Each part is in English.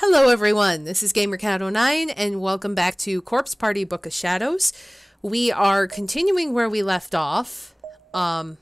Hello, everyone. This is GamerKat09, and welcome back to Corpse Party Book of Shadows. We are continuing where we left off. Um,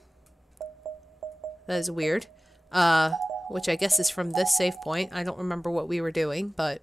that is weird. Uh, which I guess is from this save point. I don't remember what we were doing, but...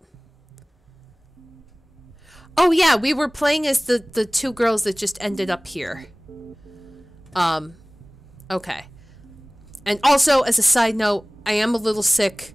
Oh, yeah, we were playing as the, the two girls that just ended up here. Um, okay. And also, as a side note, I am a little sick.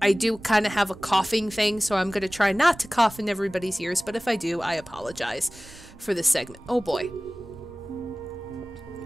I do kind of have a coughing thing, so I'm going to try not to cough in everybody's ears, but if I do, I apologize for this segment. Oh boy.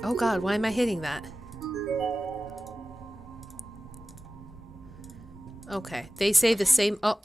Oh god, why am I hitting that? Okay, they say the same- oh.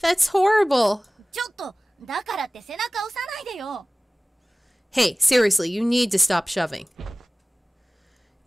That's horrible! Hey, seriously, you need to stop shoving.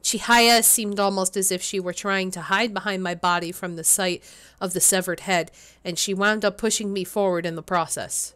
Chihaya seemed almost as if she were trying to hide behind my body from the sight of the severed head, and she wound up pushing me forward in the process.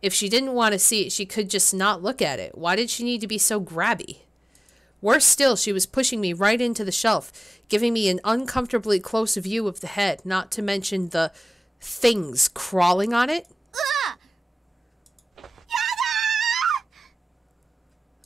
If she didn't want to see it, she could just not look at it. Why did she need to be so grabby? Worse still, she was pushing me right into the shelf, giving me an uncomfortably close view of the head, not to mention the things crawling on it.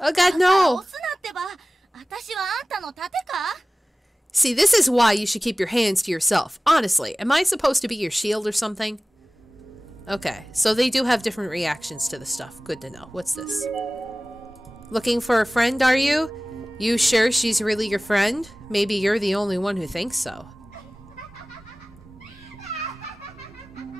Oh god, no! See, this is why you should keep your hands to yourself. Honestly, am I supposed to be your shield or something? Okay, so they do have different reactions to the stuff. Good to know. What's this? Looking for a friend, are you? You sure she's really your friend? Maybe you're the only one who thinks so.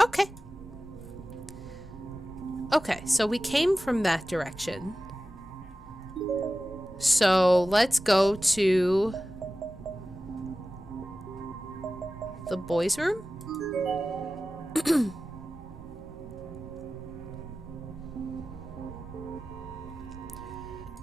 Okay. Okay, so we came from that direction. So let's go to the boys' room.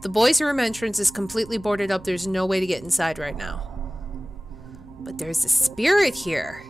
the boys' room entrance is completely boarded up. There's no way to get inside right now. But there's a spirit here.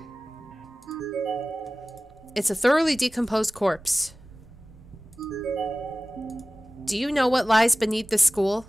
It's a thoroughly decomposed corpse. Do you know what lies beneath the school?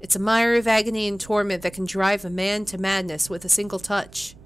It's a mire of agony and torment that can drive a man to madness with a single touch.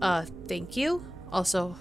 Uh, thank you. Also,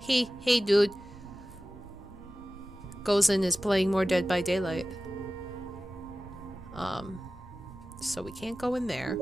hey, hey dude. Gozen is playing more Dead by Daylight. Um, so we can't go in there.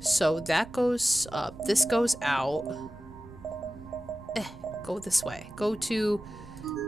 So that goes up. This goes out. Eh, go this way. Go to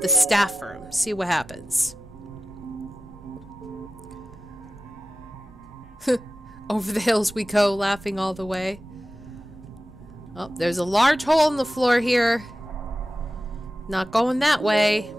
the staff room. See what happens. Over the hills we go, laughing all the way. Oh, there's a large hole in the floor here. Not going that way.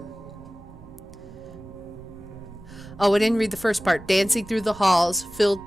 Oh, I didn't read the first part. Dancing through the halls, filled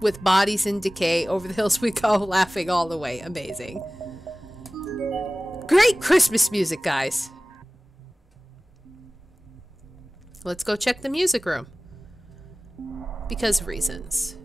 with bodies in decay. Over the hills we go, laughing all the way. Amazing. Great Christmas music, guys. Let's go check the music room. Because reasons.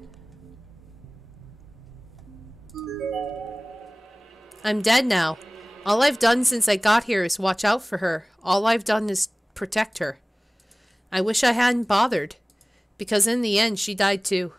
I'm dead now. All I've done since I got here is watch out for her. All I've done is protect her. I wish I hadn't bothered. Because in the end, she died too.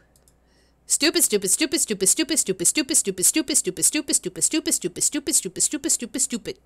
Stupid, stupid, stupid, stupid, stupid, stupid, stupid, stupid, stupid, stupid, stupid, stupid, stupid, stupid, stupid, stupid, stupid, stupid, stupid.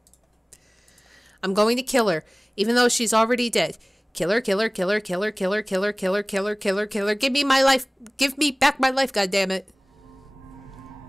I'm going to kill her, even though she's already dead. Killer, killer, killer, killer, killer, killer, killer, killer, killer, killer. Give me my life. Give me back my life, God damn it.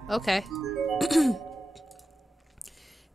Okay.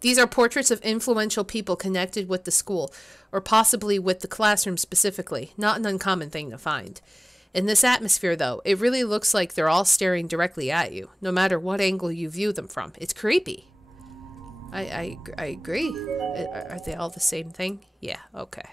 These are portraits of influential people connected with the school, or possibly with the classroom specifically. Not an uncommon thing to find. In this atmosphere, though, it really looks like they're all staring directly at you, no matter what angle you view them from. It's creepy. I, I, I agree. Are they all the same thing? Yeah, okay.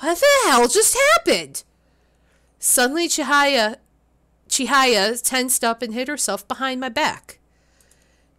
What the hell just happened? Suddenly Chihaya Chihaya tensed up and hid herself behind my back.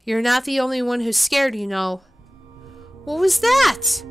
You're not the only one who's scared, you know. What was that?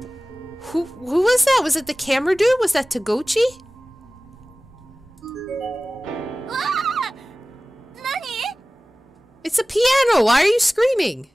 Who who was that? Was it the camera dude? Was that Taguchi? It's a piano! Why are you screaming?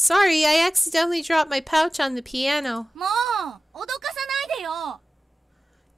Sorry, I accidentally dropped my pouch on the piano.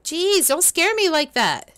Jeez, don't scare me like that.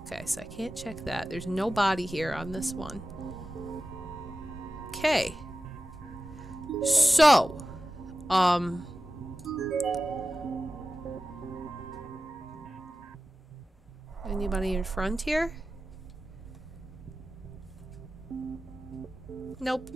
Okay, so I can't check that. There's no body here on this one. Okay. So, um... Anybody in front here? Nope.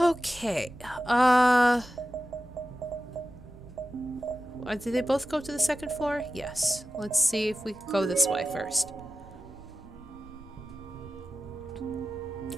Okay. Uh... Uh, did they both go to the second floor? Yes. Let's see if we go this way first.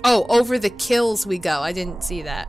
Oh, over the kills we go. I didn't see that.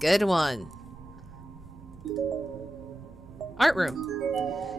Good one. Art room.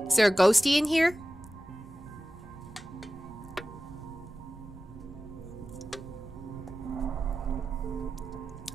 Is there a ghosty in here?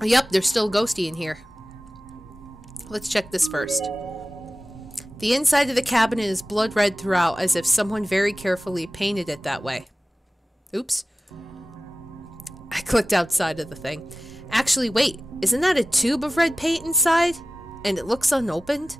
Yep, there's still ghosty in here. Let's check this first. The inside of the cabinet is blood red throughout, as if someone very carefully painted it that way. Oops. I clicked outside of the thing. Actually, wait, isn't that a tube of red paint inside? And it looks unopened?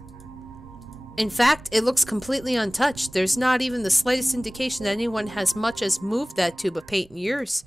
In fact, it looks completely untouched. There's not even the slightest indication that anyone has much as moved that tube of paint in years.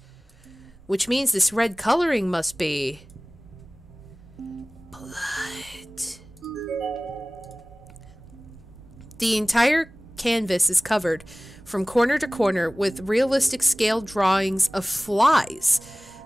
Which means this red coloring must be... The entire canvas is covered from corner to corner with realistic scale drawings of flies,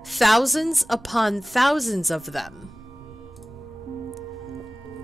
thousands upon thousands of them.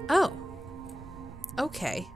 Oh. Okay.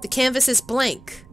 The canvas is blank.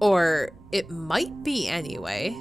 Or it might be anyway.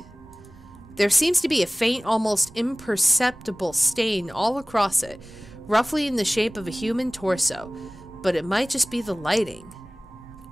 There seems to be a faint, almost imperceptible stain all across it, roughly in the shape of a human torso, but it might just be the lighting.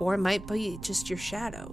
Or it might be just your shadow.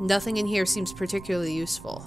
Nothing in here seems particularly useful.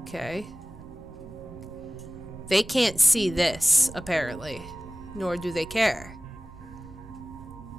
Okay. They can't see this, apparently. Nor do they care.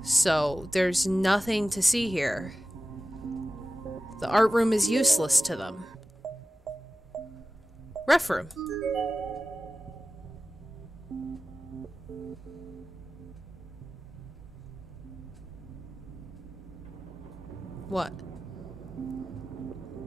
So, there's nothing to see here. The art room is useless to them. Ref room. What?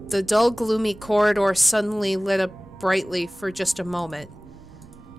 The dull, gloomy corridor suddenly lit up brightly for just a moment.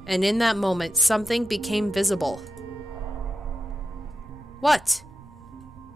And in that moment, something became visible. What?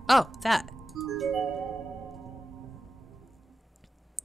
Oh, that.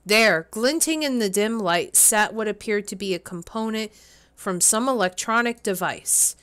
There, glinting in the dim light, sat what appeared to be a component from some electronic device.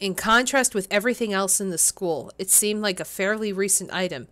In contrast with everything else in the school, it seemed like a fairly recent item,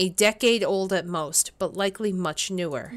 a decade old at most, but likely much newer.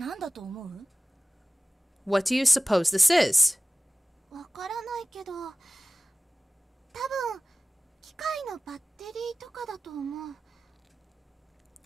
What do you suppose this is?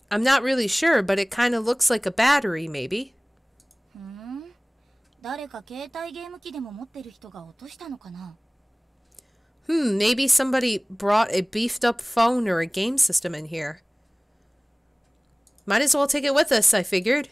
I'm not really sure, but it kind of looks like a battery, maybe. Hmm, maybe somebody brought a beefed up phone or a game system in here. Might as well take it with us, I figured.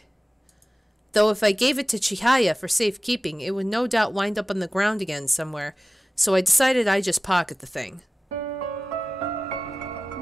Though if I gave it to Chihaya for safekeeping, it would no doubt wind up on the ground again somewhere, so I decided I'd just pocket the thing.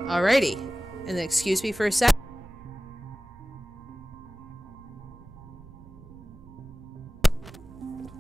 Alrighty. And then excuse me for a sec.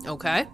Okay.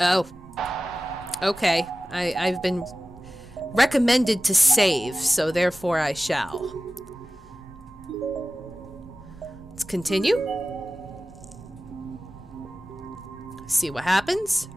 Oh. Okay. I, I've been recommended to save, so therefore I shall. Let's continue. See what happens.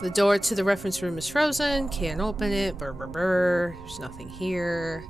The door to the reference room is frozen. Can't open it. Brr, brr, brr. There's nothing here.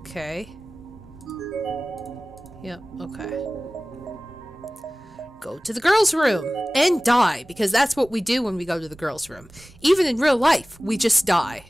Okay. Yep, okay. Go to the girls' room and die, because that's what we do when we go to the girls' room. Even in real life, we just die.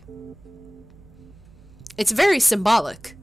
It's very symbolic.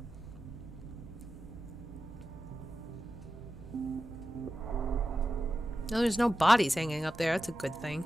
No, there's no bodies hanging up there. That's a good thing.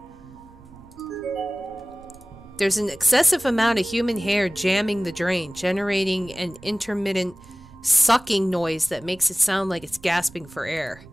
There's an excessive amount of human hair jamming the drain, generating an intermittent sucking noise that makes it sound like it's gasping for air.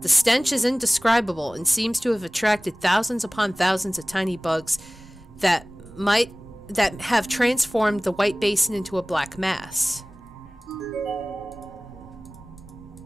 The stench is indescribable and seems to have attracted thousands upon thousands of tiny bugs that might that have transformed the white basin into a black mass.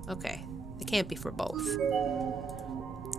Okay, it can't be for both.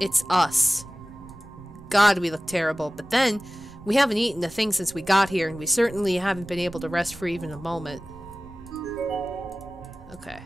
It's us. God, we look terrible. But then, we haven't eaten a thing since we got here, and we certainly haven't been able to rest for even a moment. Okay,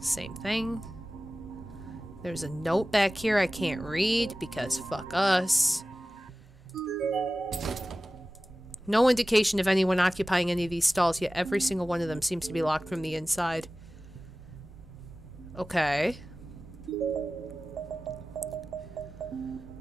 same thing. There's a note back here I can't read because fuck us. No indication of anyone occupying any of these stalls, yet every single one of them seems to be locked from the inside. Okay.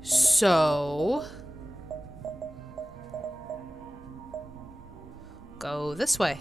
So... Go this way.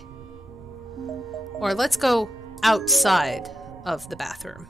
Or let's go outside of the bathroom.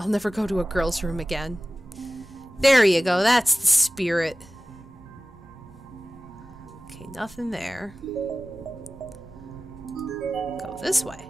I'll never go to a girl's room again. There you go, that's the spirit. Okay, nothing there. Go this way.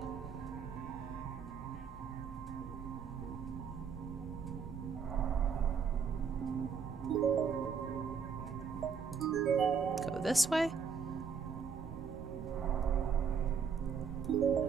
Go this way.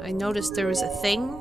I noticed there was a thing.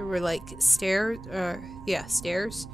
There were like stairs, uh, yeah, stairs.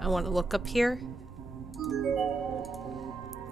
I want to look up here.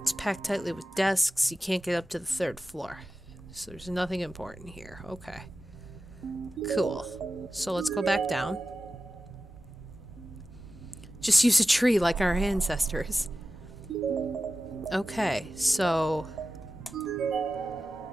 It's packed tightly with desks. You can't get up to the third floor. So there's nothing important here. Okay. Cool. So let's go back down. Just use a tree like our ancestors. Okay, so...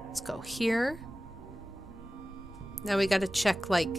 Let's go here. Now we gotta check, like,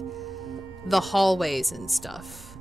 the hallways and stuff.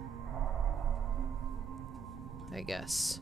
I guess.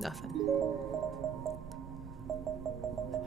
Nothing.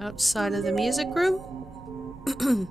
Outside of the music room?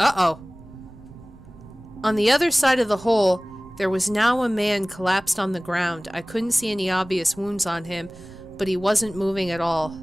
Uh-oh. On the other side of the hole, there was now a man collapsed on the ground. I couldn't see any obvious wounds on him, but he wasn't moving at all.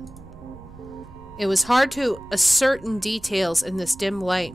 It was hard to ascertain details in this dim light,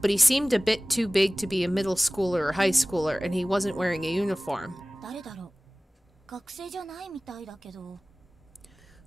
but he seemed a bit too big to be a middle schooler or high schooler, and he wasn't wearing a uniform.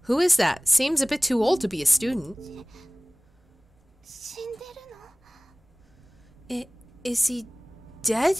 Who is that? Seems a bit too old to be a student. I, is he dead?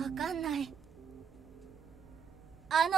わかんないあの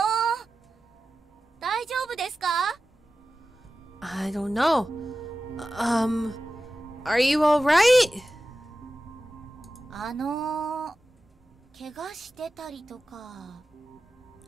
大丈夫ですか I don't know. Um, are you alright? あの怪我してたりとか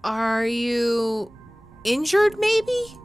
Are you injured, maybe?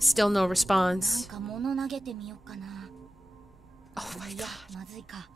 Still no response. なんか物投げてみようかな Oh my いや god. まずいか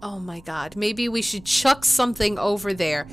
Oh my god. Maybe we should chuck something over there.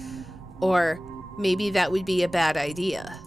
Or Maybe that would be a bad idea.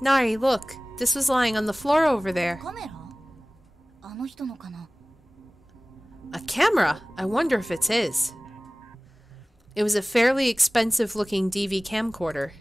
Nari, look. This was lying on the floor over there. A camera? I wonder if it's his. It was a fairly expensive looking DV camcorder.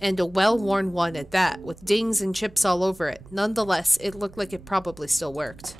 And a well-worn one at that, with dings and chips all over it. Nonetheless, it looked like it probably still worked.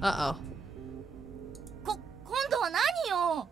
Uh oh. こ今度は何よ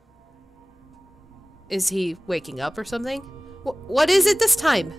Is he waking up or something? Wh- what is it this time?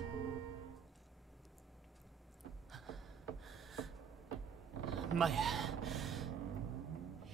前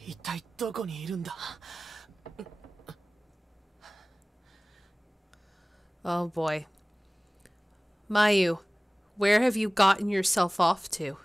一体どこにいるんだ Oh boy. Mayu, where have you gotten yourself off to?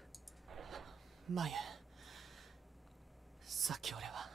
前 さっき俺は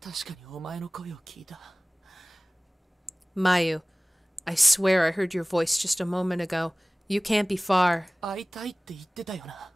確かにお前の声を聞いた Mayu, I swear I heard your voice just a moment ago. You can't be far. 会いたいって言ってたよな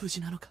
無事なのか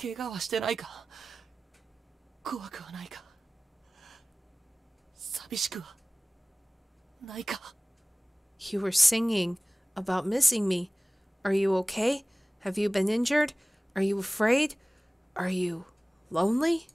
怪我はしてないか怖くはないか 寂しくはないか You were singing about missing me. Are you okay? Have you been injured? Are you afraid? Are you lonely?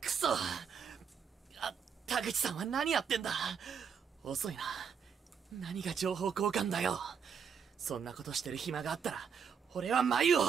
くそあ田口さんは何やってんだ遅いな何が情報交換だよそんなことしてる暇があったら俺は眉を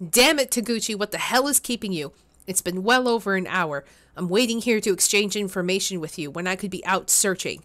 Damn it, Taguchi, what the hell is keeping you? It's been well over an hour. I'm waiting here to exchange information with you when I could be out searching.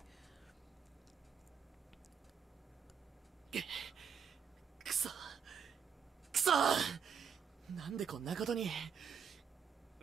くそくそなんでこんなことに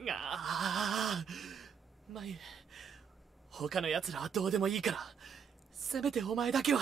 ああ眉他の奴らはどうでもいいからせめてお前だけは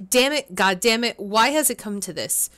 Damn it, god damn it, why has it come to this?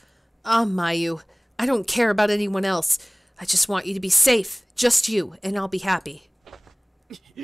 Ah, Mayu, I don't care about anyone else. I just want you to be safe, just you, and I'll be happy.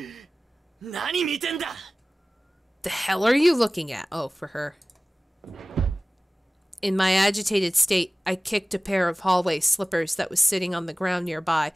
何見てんだ The hell are you looking at? Oh, for her. In my agitated state, I kicked a pair of hallway slippers that was sitting on the ground nearby,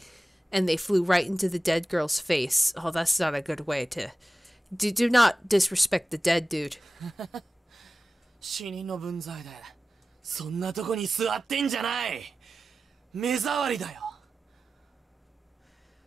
and they flew right into the dead girl's face. Oh, that's not a good way to. Do, do not disrespect the dead dude. 死人の分際でそんなとこに座ってんじゃない目障りだよ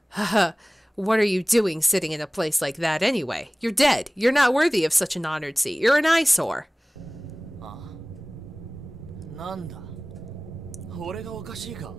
Haha, what are you doing sitting in a place like that anyway? You're dead. You're not worthy of such an honored seat. You're an eyesore. なんだ俺がおかしいか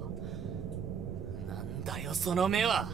なんだよその目は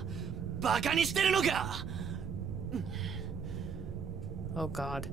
バカにしてるのか Oh, God.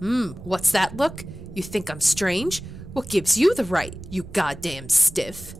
Hmm, what's that look? You think I'm strange? What gives you the right, you goddamn stiff?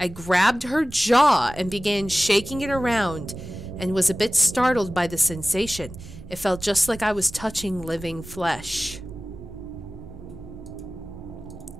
I grabbed her jaw and began shaking it around and was a bit startled by the sensation. It felt just like I was touching living flesh.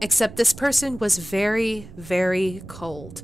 Except this person was very, very cold.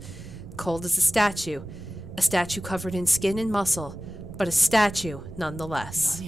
Cold as a statue. A statue covered in skin and muscle, but a statue nonetheless.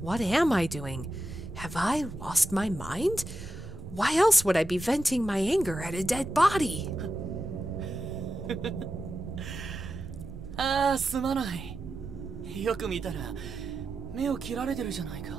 What am I doing? Have I lost my mind? Why else would I be venting my anger at a dead body? ああすまないよく見たら目を切られてるじゃないか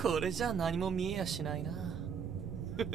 これじゃ何も見えやしないな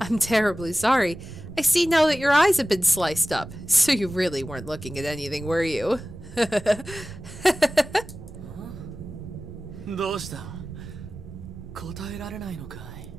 I'm terribly sorry. I see now that your eyes have been sliced up. So you really weren't looking at anything, were you? どうした答えられないのかい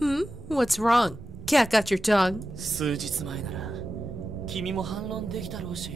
hmm? What's wrong? Cat got your tongue. 数日前なら君も反論できたろうし、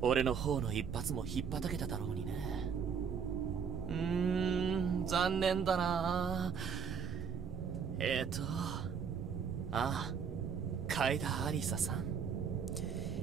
俺の方の一発も引っ張たけただろうにね。うーん、残念だな。えっ、ー、と、あ、カイダ・アリサさん。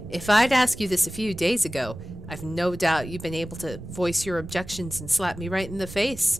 If I'd ask you this a few days ago, I've no doubt you've been able to voice your objections and slap me right in the face,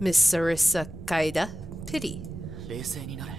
Miss Arisa Kaida. Pity. 冷静になれ。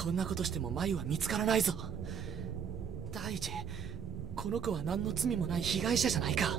こんなことしてもマユは見つからないぞ第一この子は何の罪もない被害者じゃないか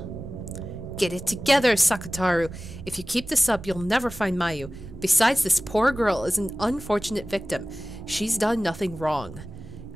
Get it together, Sakutaro. If you keep this up, you'll never find Mayu. Besides, this poor girl is an unfortunate victim. She's done nothing wrong.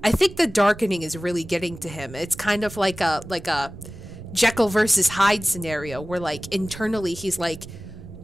I think the darkening is really getting to him. It's kind of like a like a Jekyll versus Hyde scenario where like internally he's like,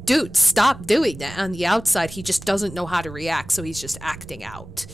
dude, stop doing that. On the outside, he just doesn't know how to react, so he's just acting out.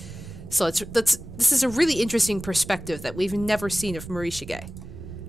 So it's that's this is a really interesting perspective that we've never seen of Morishige.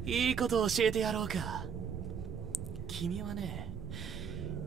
いいことを教えてやろうか君はね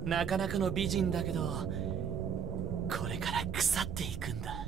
なかなかの美人だけどこれから腐っていくんだ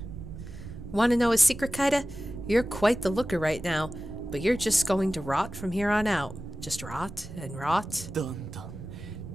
Want to know a secret, Kaida? You're quite the looker right now, but you're just going to rot from here on out. Just rot and rot. どんどん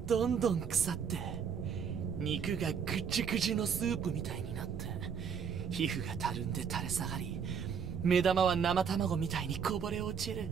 どんどん腐って肉がぐちぐちのスープみたいになって 皮膚がたるんで垂れ下がり目玉は生卵みたいにこぼれ落ちる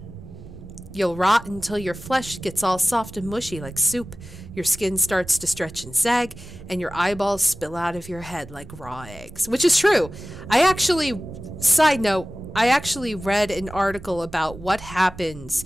You'll rot until your flesh gets all soft and mushy like soup, your skin starts to stretch and sag, and your eyeballs spill out of your head like raw eggs. Which is true. I actually, side note, I actually read an article about what happens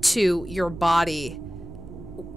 to your body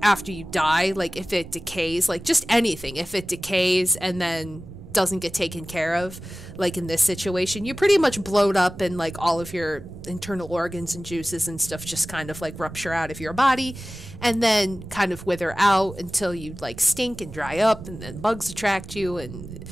after you die, like if it decays, like just anything, if it decays and then doesn't get taken care of, like in this situation, you pretty much blowed up and like all of your internal organs and juices and stuff just kind of like rupture out of your body and then kind of wither out until you like stink and dry up and then bugs attract you and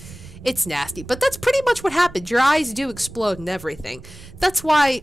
it's nasty. But that's pretty much what happened. Your eyes do explode and everything. That's why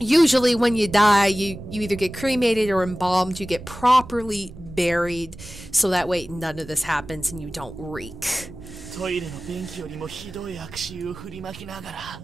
usually when you die you you either get cremated or embalmed you get properly buried so that way none of this happens and you don't reek トイレの便器よりもひどい悪臭を振りまきながら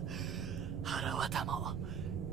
腹渡も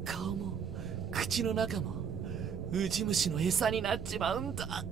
顔も口の中もウジ虫の餌になっちまうんだ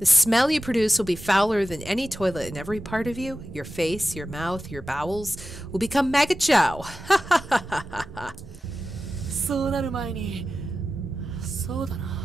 The smell you produce will be fouler than any toilet in every part of you. Your face, your mouth, your bowels will become maggot chow. そうなる前にそうだな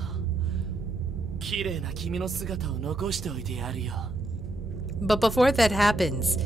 But before that happens,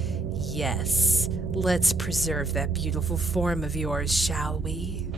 yes, let's preserve that beautiful form of yours, shall we?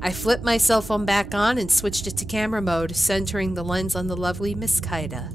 I flipped my cell phone back on and switched it to camera mode, centering the lens on the lovely Miss Kaida.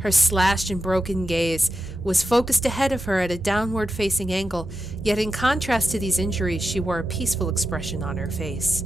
Her slashed and broken gaze was focused ahead of her at a downward facing angle, yet in contrast to these injuries, she wore a peaceful expression on her face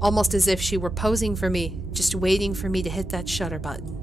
Almost as if she were posing for me, just waiting for me to hit that shutter button.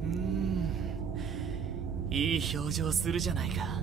いい表情するじゃないか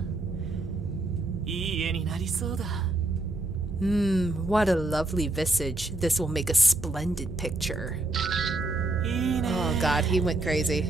いい絵になりそうだ Hmm, what a lovely visage. This will make a splendid picture. いいね Oh god, he went crazy.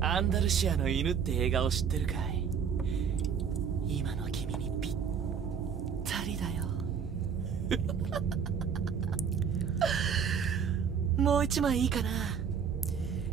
アンダルシアの犬って映画を知ってるかい今の君にぴったりだよもう一枚いいかな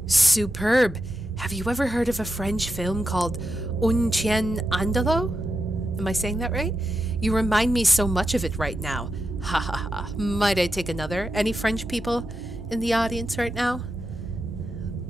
Superb. Have you ever heard of a French film called Un Chien Andalou? Am I saying that right? You remind me so much of it right now. Ha ha ha. Might I take another? Any French people in the audience right now?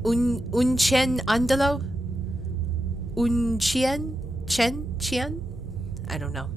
Un Un Chien Andalou? Un Chien? Chen? Chien? I don't know.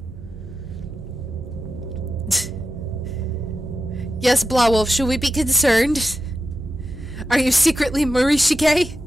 Yes, Blawolf, should we be concerned? Are you secretly Morishige?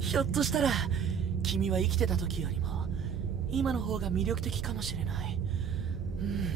Hiottoshitara, kimi wa ikite ta toki yori mo ima no hou ga miryokuteki kamoshirenai. Hmm,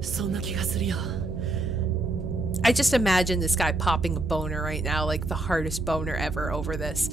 sonna kiga suru yo. I just imagine this guy popping a boner right now, like the hardest boner ever over this.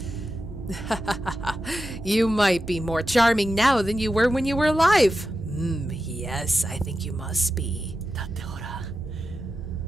you might be more charming now than you were when you were alive. Mm, yes, I think you must be. だってほら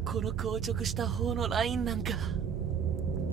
この硬直した方のラインなんか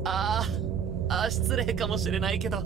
あーあー失礼かもしれないけど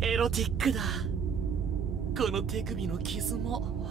エロティックだこの手首の傷も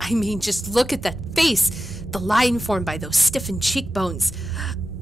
I mean, just look at that face! The line formed by those stiffened cheekbones.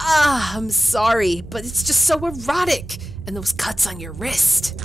Ah, I'm sorry, but it's just so erotic! And those cuts on your wrist.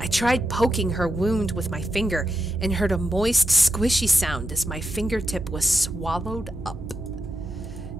I tried poking her wound with my finger and heard a moist, squishy sound as my fingertip was swallowed up.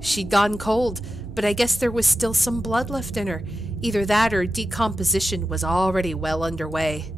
She'd gone cold, but I guess there was still some blood left in her. Either that or decomposition was already well underway.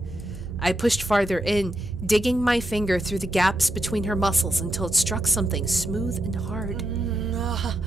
I pushed farther in, digging my finger through the gaps between her muscles until it struck something smooth and hard. Mm-hmm. Ah,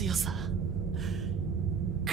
うんあー惚れだねこのぬめり気と冷たさ奥に秘めた真の強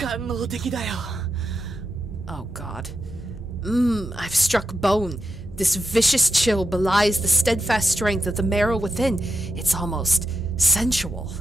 さ官能的だよ Oh god. Mmm, I've struck bone. This vicious chill belies the steadfast strength of the marrow within. It's almost sensual.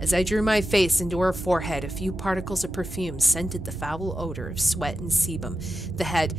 As I drew my face into her forehead, a few particles of perfume scented the foul odor of sweat and sebum. The head,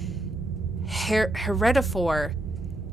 her- heretofore,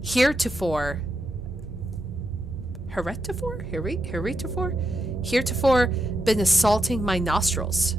heretofore, heretofore, Here- heretofore, heretofore been assaulting my nostrils.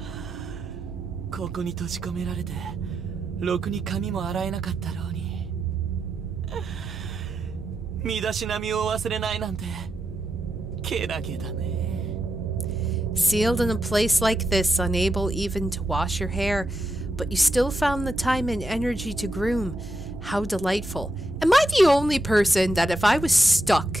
Sealed in a place like this, unable even to wash your hair, but you still found the time and energy to groom. How delightful. Am I the only person that if I was stuck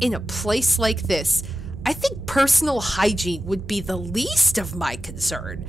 in a place like this, I think personal hygiene would be the least of my concern.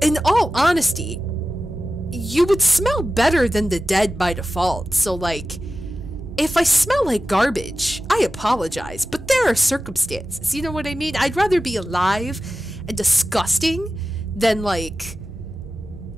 In all honesty, you would smell better than the dead by default. So, like, if I smell like garbage, I apologize, but there are circumstances. You know what I mean? I'd rather be alive and disgusting than, like,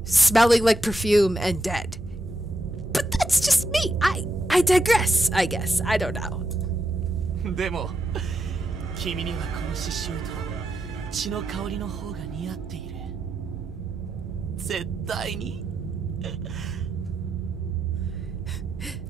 smelling like perfume and dead. But that's just me. I I digress, I guess. I don't know. でも君にはこの刺繍と血の香りの方が似合っている絶対に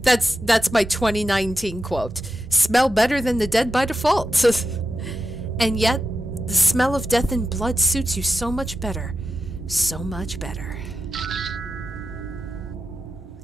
That's that's my 2019 quote. Smell better than the dead by default. and yet, the smell of death and blood suits you so much better. So much better.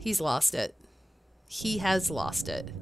He's lost it. He has lost it.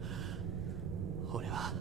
俺は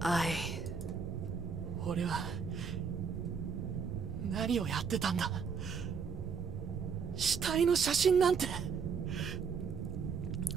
I 俺は何をやってたんだ死体の写真なんて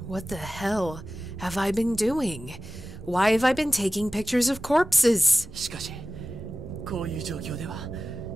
What the hell have I been doing? Why have I been taking pictures of corpses? しかしこういう状況では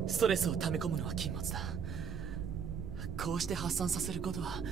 ストレスを溜め込むのは禁物だ こうして発散させることは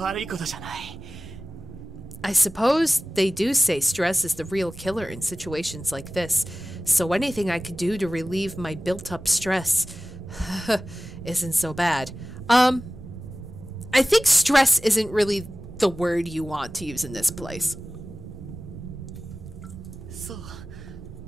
悪いことじゃない I suppose they do say stress is the real killer in situations like this, so anything I could do to relieve my built up stress isn't so bad. Um, I think stress isn't really the word you want to use in this place. そう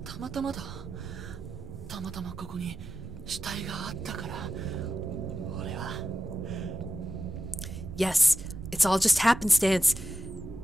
たまたまだたまたまここに 死体があったから俺は Yes, it's all just happenstance.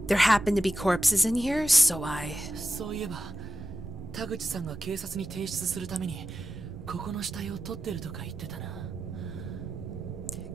There happen to be corpses in here, so I. そういえば田口さんが警察に提出するためにここの死体を撮ってるとか言ってたな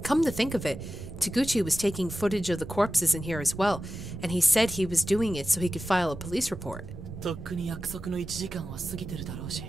Come to think of it, Taguchi was taking footage of the corpses in here as well, and he said he was doing it so he could file a police report. とっくに約束の1時間は過ぎてるだろうし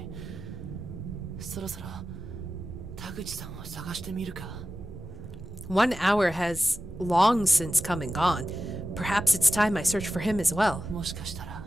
そろそろ One hour has long since come and gone. Perhaps it's time I search for him as well. もしかしたら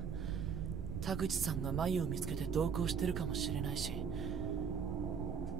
田口さんが眉を見つけて同行してるかもしれないし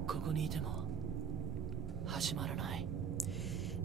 ここにいても始まらない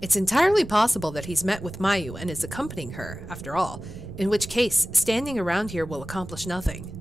It's entirely possible that he's met with Mayu and is accompanying her, after all, in which case, standing around here will accomplish nothing.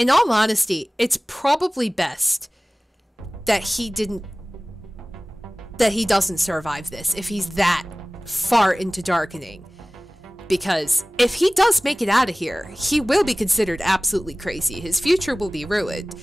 In all honesty, it's probably best that he didn't. that he doesn't survive this if he's that far into darkening. Because if he does make it out of here, he will be considered absolutely crazy. His future will be ruined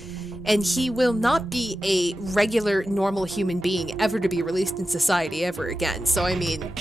and he will not be a regular, normal human being ever to be released in society ever again. So, I mean,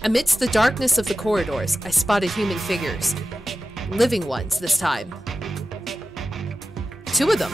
amidst the darkness of the corridors, I spotted human figures living ones this time. Two of them.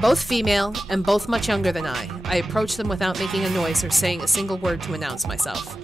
Both female and both much younger than I. I approach them without making a noise or saying a single word to announce myself.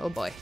Oh boy.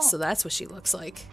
So that's what she looks like.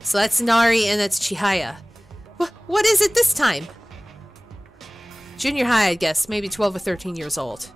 So that's Nari and that's Chihaya. Wh what is it this time? Junior high, I guess, maybe 12 or 13 years old.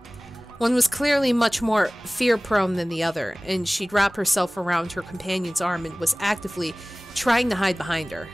One was clearly much more fear prone than the other, and she'd wrap herself around her companion's arm and was actively trying to hide behind her.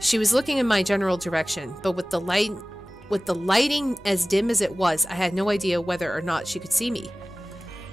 She was looking in my general direction, but with the light with the lighting as dim as it was, I had no idea whether or not she could see me.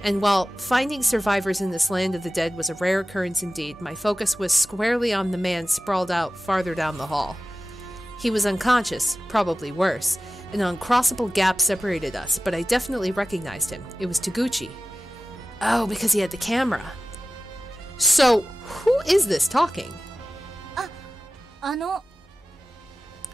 And while finding survivors in this land of the dead was a rare occurrence indeed, my focus was squarely on the man sprawled out farther down the hall. He was unconscious, probably worse. An uncrossable gap separated us, but I definitely recognized him. It was Taguchi. Oh, because he had the camera. So, who is this talking? Uh, ano...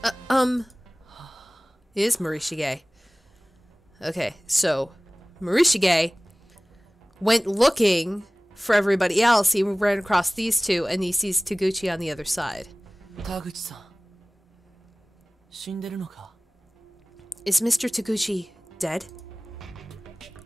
Uh, um... It is Morishige? Okay, so Morishige went looking for everybody else. He ran across these two, and he sees Taguchi on the other side. Taguchi-san. 死んでるのか is Mr. Taguchi dead?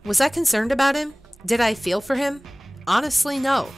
Was I concerned about him? Did I feel for him? Honestly, no.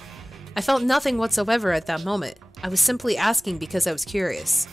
I felt nothing whatsoever at that moment. I was simply asking because I was curious.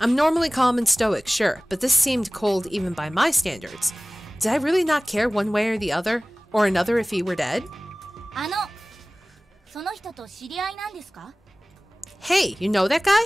I'm normally calm and stoic, sure, but this seemed cold even by my standards. Did I really not care one way or the other? Or another if he were dead? Hey, you know that guy?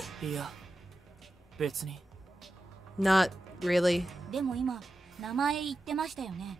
Not really. でも今名前言ってましたよね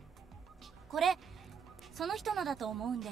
これその人のだと思うんで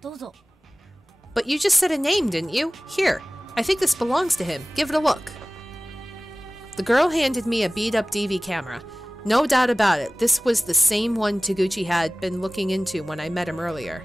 どうぞ But you just said a name, didn't you? Here, I think this belongs to him. Give it a look. The girl handed me a beat up DV camera. No doubt about it, this was the same one Taguchi had been looking into when I met him earlier.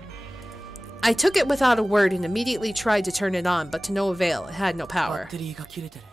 I took it without a word and immediately tried to turn it on, but to no avail. It had no バ power. ッテリーが切れてる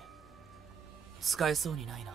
使えそうにないな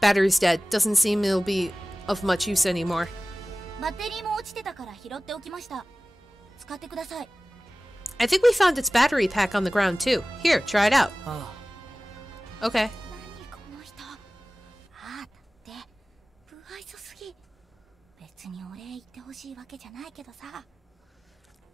Battery's dead. Doesn't seem it'll be of much use anymore. I think we found its battery pack on the ground too. Here, try it out. Oh. Okay.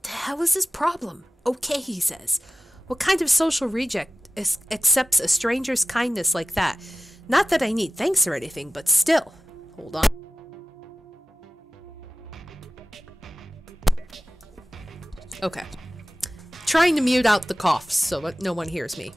The hell is his problem? Okay, he says. What kind of social reject accepts a stranger's kindness like that? Not that I need thanks or anything, but still. Hold on. Okay. Trying to mute out the coughs so no one hears me.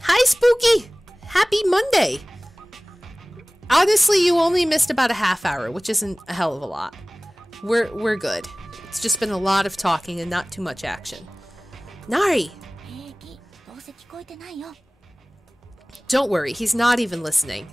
Hi, Spooky! Happy Monday! Honestly, you only missed about a half hour, which isn't a hell of a lot. We're we're good. It's just been a lot of talking and not too much action. Nari, don't worry, he's not even listening.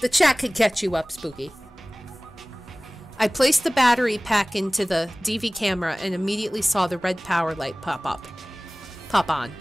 The chat could catch you up, Spooky. I placed the battery pack into the DV camera and immediately saw the red power light pop up. Pop on.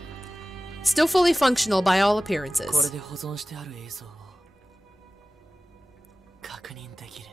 Still fully functional by all これ appearances. で保存してある映像を確認できる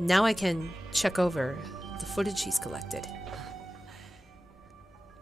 Now I can check over the footage he's collected.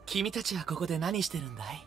君たちはここで何してるんだい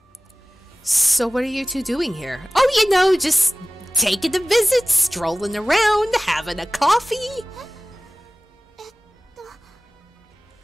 So what are you two doing here? Oh, you know, just taking a visit, strolling around, having a coffee.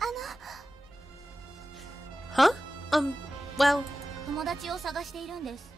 あの Huh? Um, well, 友達を探しているんです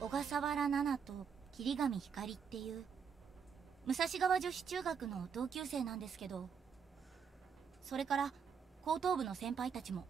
小笠原奈々と霧上光っていう武蔵川女子中学の同級生なんですけどそれから高等部の先輩たちも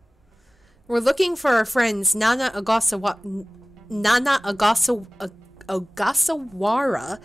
we're looking for our friends Nana Agasawa, Nana Agasa, Ag- Ogasawara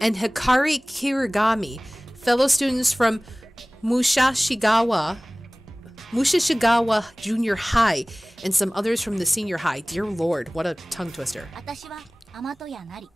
and Hikari Kirigami, fellow students from Mushashigawa, Mushashigawa Junior High, and some others from the senior high. Dear Lord, what a tongue twister. 私は天戸谷なり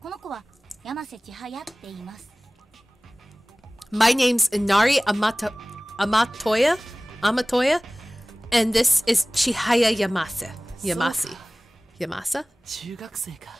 この子は山瀬千早って言います My name's Inari Amato- Amatoya, Amatoya, and this is Chihaya Yamase. Yamasi. Yamasa? 中学生か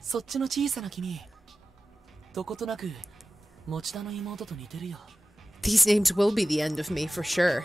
そっちの小さな君どことなく持田の妹と似てるよ These names will be the end of me for sure.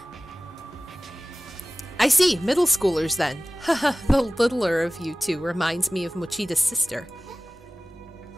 I see, middle schoolers then. Haha, the littler of you two reminds me of Mochida's sister.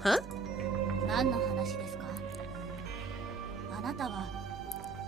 Huh? 何の話ですかあなたは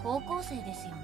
高校生ですよね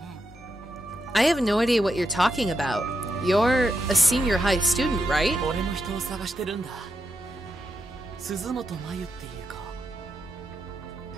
I have no idea what you're talking about. You're a senior high student, right? 俺の人を探してるんだ鈴本真由っていう子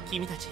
君たち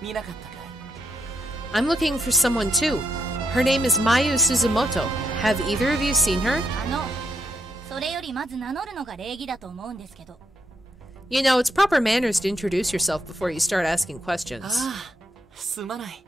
見なかったかい I'm looking for someone too. Her name is Mayu Suzumoto. Have either of you seen her? あのそれよりまず名乗るのが礼儀だと思うんですけど You know, it's proper manners to introduce yourself before you start asking questions. ああすまない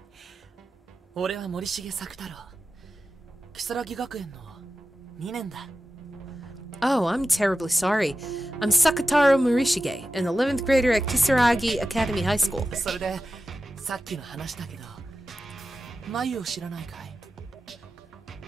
俺は森重作太郎如月学園の2年だ Oh, I'm terribly sorry. I'm Sakutaro Morishige, an 11th grader at Kisaragi Academy High School. それで、さっきの話だけど、眉を知らないかい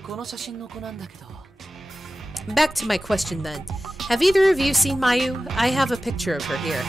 この写真の子なんだけど。Back to my question then. Have either of you seen Mayu? I have a picture of her here.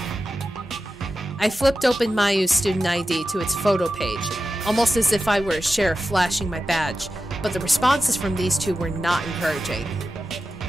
I flipped open Mayu's student ID to its photo page almost as if I were a sheriff flashing my badge, but the responses from these two were not encouraging.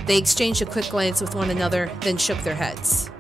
They exchanged a quick glance with one another, then shook their heads.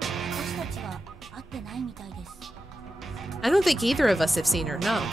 I don't think either of us have seen her, no.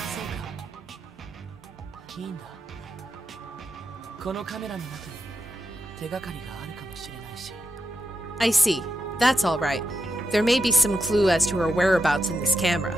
I see. That's alright. There may be some clue as to her whereabouts in this camera.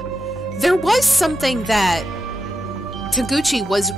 There was something that Taguchi was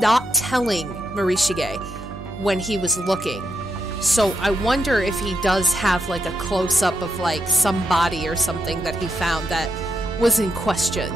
not telling Morishige when he was looking. So I wonder if he does have like a close up of like some body or something that he found that was in question.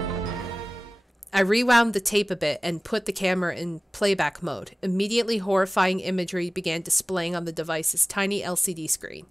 I rewound the tape a bit and put the camera in playback mode. Immediately, horrifying imagery began displaying on the device's tiny LCD screen.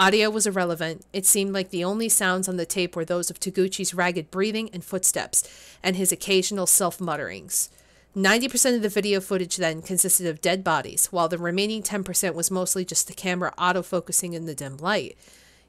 Audio was irrelevant. It seemed like the only sounds on the tape were those of Taguchi's ragged breathing and footsteps, and his occasional self mutterings. 90% of the video footage then consisted of dead bodies, while the remaining 10% was mostly just the camera autofocusing in the dim light.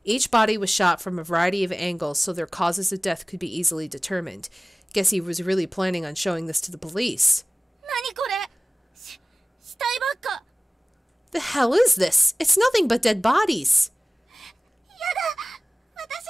Each body was shot from a variety of angles so their causes of death could be easily determined. Guess he was really planning on showing this to the police. The hell is this? It's nothing but dead bodies. 私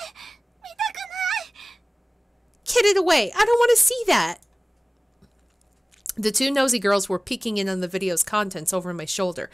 見たくない Get it away. I don't want to see that. The two nosy girls were peeking in on the video's contents over my shoulder,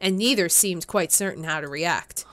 and neither seemed quite certain how to react.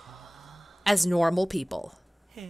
As normal people. へえ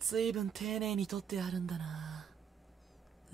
随分丁寧に撮ってあるんだな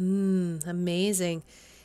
Hmm, amazing.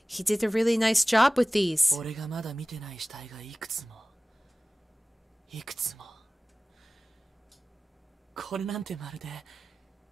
He did a really nice job with these. 俺がまだ見てない死体がいくつもいくつも これなんてまるで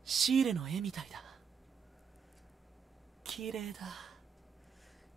シーレの絵みたいだ綺麗だ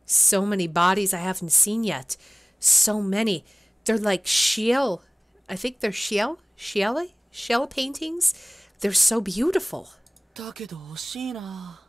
So many bodies I haven't seen yet. So many. They're like shell. I think they're shell? Shell? Shell paintings? They're so beautiful. だけど惜しいな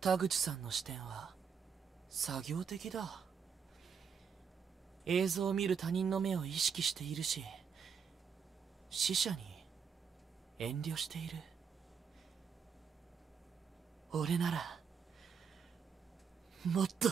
田口さんの視点は作業的だ映像を見る他人の目を意識しているし死者に遠慮している俺ならもっと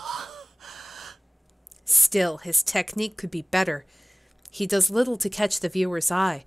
Still, his technique could be better. He does little to catch the viewer's eye.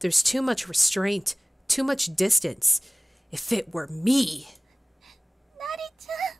There's too much restraint, too much distance. If it were me. なりちゃん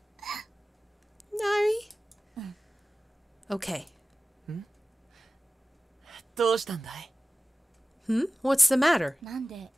Nari? Okay. どうしたんだい Hmm? What's the matter? なんで笑ってるんです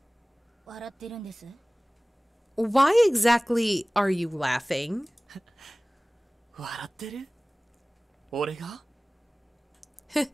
Why exactly are you laughing?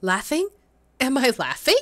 laughing? Am I laughing?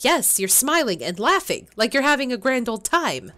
Yes, you're smiling and laughing, like you're having a grand old time.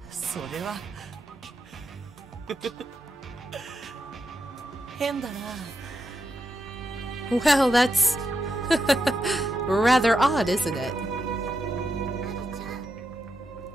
well, that's Rather odd, isn't it?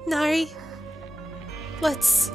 Nari, let's...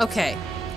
Okay,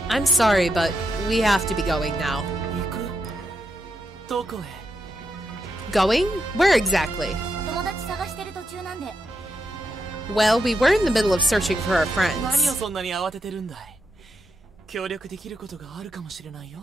I'm sorry, but we have to be going now. Going? Where exactly? Well, we were in the middle of searching for our 何を friends. そんなに慌ててるんだい協力できることがあるかもしれないよ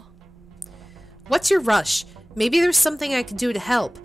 What's your rush? Maybe there's something I could do to help.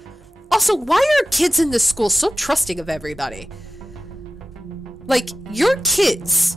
Also, why are kids in this school so trusting of everybody? Like, you're kids.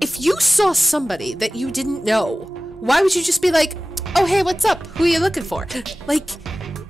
If you saw somebody that you didn't know, why would you just be like, "Oh, hey, what's up? Who are you looking for?" Like,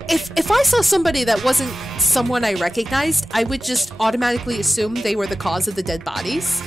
if if I saw somebody that wasn't someone I recognized, I would just automatically assume they were the cause of the dead bodies.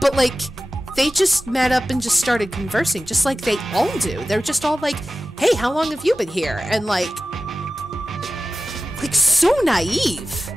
But like they just met up and just started conversing just like they all do. They're just all like, "Hey, how long have you been here?" and like like so naive.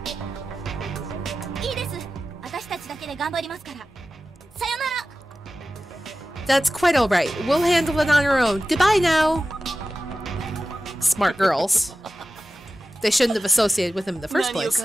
That's quite alright. We'll handle it on our own. Goodbye now! smart girls. They shouldn't have associated with him in the first place.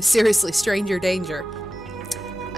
Seriously stranger danger.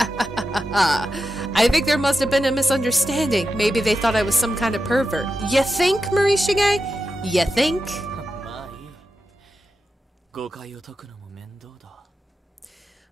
I think there must have been a misunderstanding. Maybe they thought I was some kind of pervert. You think, Morishige? You think?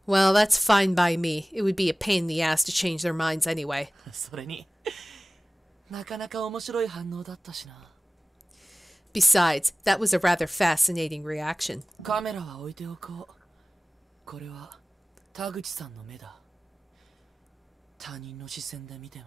Well, that's fine by me. It would be a pain in the ass to change their minds anyway. なかなか面白い反応だったしな Besides, that was a rather fascinating reaction. カメラは置いておこうこれは田口さんの目だ他人の視線で見ても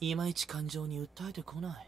いまいち感情に訴えてこない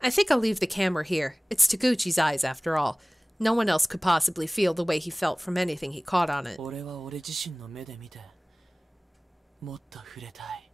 I think I'll leave the camera here. It's Taguchi's eyes, after all. No one else could possibly feel the way he felt from anything he caught on it. 俺は俺自身の目で見てもっと触れたい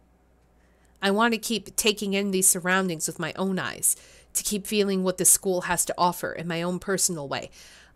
I want to keep taking in these surroundings with my own eyes, to keep feeling what the school has to offer in my own personal way.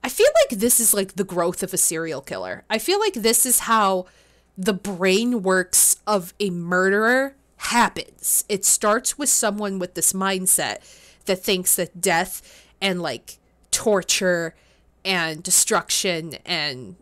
I feel like this is like the growth of a serial killer. I feel like this is how the brain works of a murderer happens. It starts with someone with this mindset that thinks that death and like torture and destruction and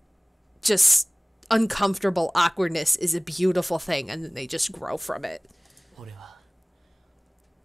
just uncomfortable awkwardness is a beautiful thing and then they just grow from it.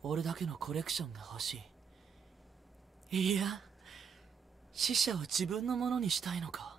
俺は俺だけのコレクションが欲しいいや死者を自分のものにしたいのか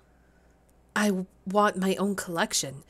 I want my own collection.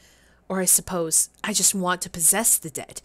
Or I suppose I just want to possess the dead.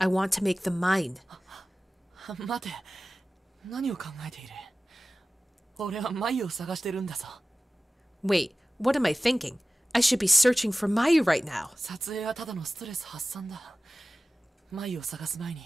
I want to make them mine. 待て何を考えている俺は眉を探してるんだぞ Wait, what am I thinking? I should be searching for Mayu right now. 撮影はただのストレス発散だ眉を探す前に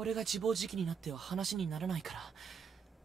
俺が自暴自棄になっては話にならないから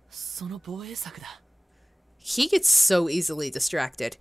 その防衛策だ He gets so easily distracted.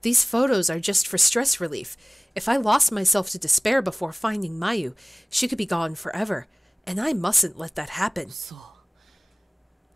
These photos are just for stress relief. If I lost myself to despair before finding Mayu, she could be gone forever. And I mustn't let that happen. そう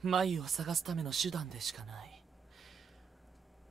眉を探すための手段でしかない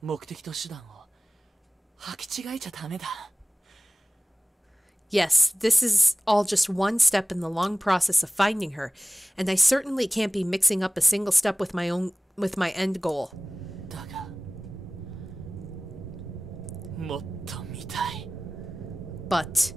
目的と手段を履き違えちゃダメだ Yes, this is all just one step in the long process of finding her, and I certainly can't be mixing up a single step with my own with my end goal. But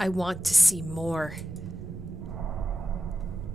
I want to see more.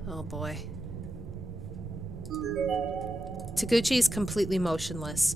Oh boy. Taguchi is completely motionless.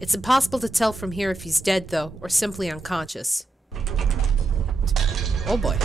It's impossible to tell from here if he's dead, though, or simply unconscious. Oh boy.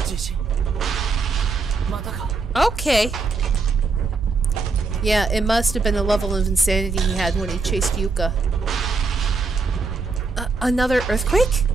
Okay. Yeah, it must have been the level of insanity he had when he chased Yuka. Uh, another earthquake?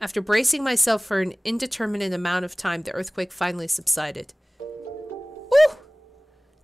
After bracing myself for an indeterminate amount of time, the earthquake finally subsided. Oh!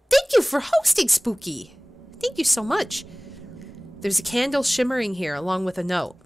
Thank you for hosting, Spooky! Thank you so much. There's a candle shimmering here, along with a note.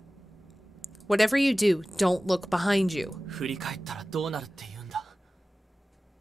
Whatever you do, don't look behind you.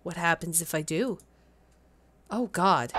What happens if I do? Oh god.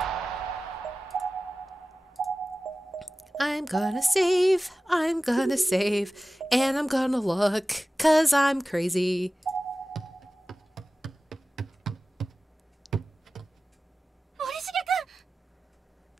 I'm gonna save, I'm gonna save, and I'm gonna look, cause I'm crazy.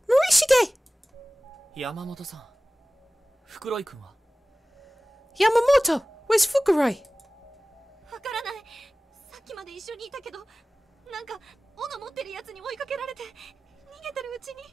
Morishige! Yamamoto-san, Fukuroi-kun wa? Yamamoto, where's Fukuroi? わからない。さっきまで一緒にいたけど、なんか斧持ってるやつに追いかけられて逃げてるうちに。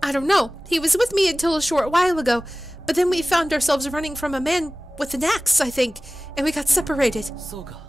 I don't know. He was with me until a short while ago, but then we found ourselves running from a man with an axe, I think, and we got separated. そうか。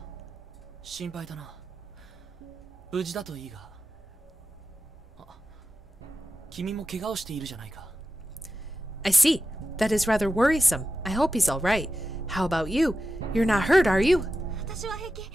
心配だな。無事だといいが。あ、君も怪我をしているじゃないか。I see. That is rather worrisome. I hope he's all right. How about you? You're not hurt, are you? 私は平気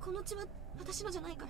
この血は私のじゃないか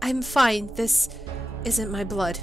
ら I'm fine. This isn't my blood.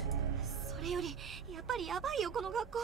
それよりやっぱりやばいよこの学校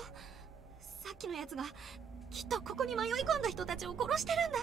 さっきのやつがきっとここに迷い込んだ人たちを殺してるんだ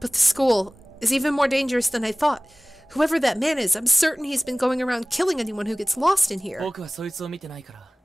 But the school is even more dangerous than I thought. Whoever that man is, I'm certain he's been going around killing anyone who gets lost in here. 僕はそいつを見てないから何とも言えないな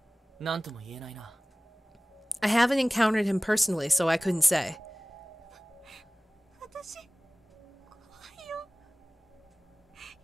I haven't encountered him personally, so I couldn't say. 私怖いよ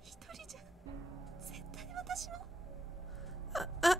一人じゃ絶対私も Uh,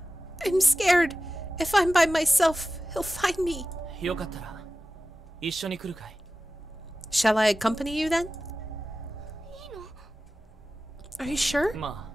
I'm scared. If I'm by myself, he'll find me. よかったら一緒に来るかい Shall I accompany you then? いいの Are you sure? まあ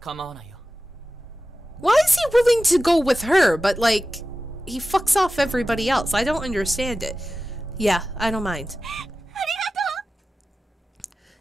構わないよ why is he willing to go with her, but like, he fucks off everybody else? I don't understand it. Yeah, I don't mind.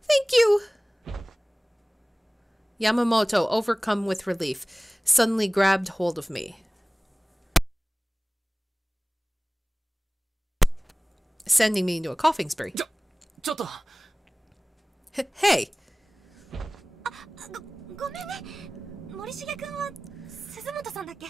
Thank you! Yamamoto, overcome with relief, suddenly grabbed hold of me. Sending me into a coughing spree. Hey! 鈴本さんだっけ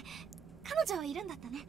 彼女いるんだったね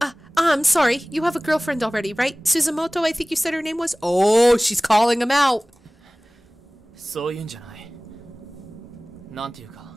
uh, I'm sorry. You have a girlfriend already, right? Suzumoto, I think you said her name was? Oh, she's calling him out. そういうんじゃないなんていうか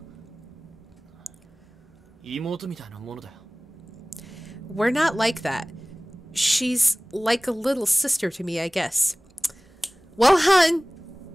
妹みたいなものだよ We're not like that. She's like a little sister to me, I guess. Well, hun,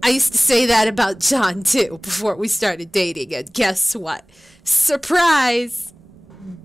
I used to say that about John too before we started dating, and guess what? Surprise!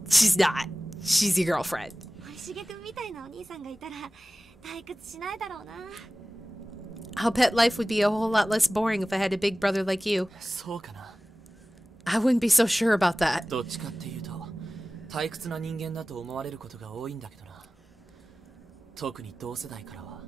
She's not. She's your girlfriend. 森重君みたいなお兄さんがいたら退屈しないだろうな I'll bet life would be a whole lot less boring if I had a big brother like you. そうかな I wouldn't be so sure about that. どっちかっていうと退屈な人間だと思われることが多いんだけどな特に同世代からは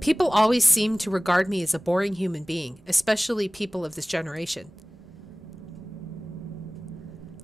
People always seem to regard me as a boring human being, especially people of this generation.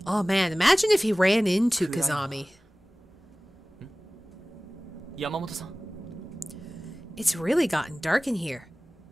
Oh man, imagine if he ran into Kazami. 山本さん It's really gotten dark in here.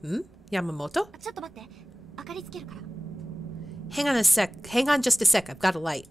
Hmm? Yamamoto? ちょっと待って明かりつけるから Hang on a sec. Hang on just a sec. I've got a light.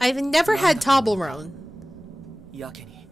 I've never had Toblerone. やけに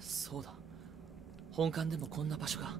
そうだ本館でもこんな場所が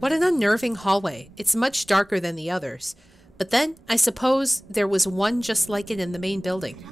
What an unnerving hallway. It's much darker than the others. But then, I suppose there was one just like it in the main building.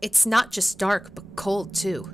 It's not just dark, but cold too.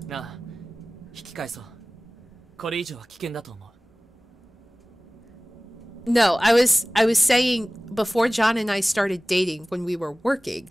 No, I was I was saying before John and I started dating when we were working,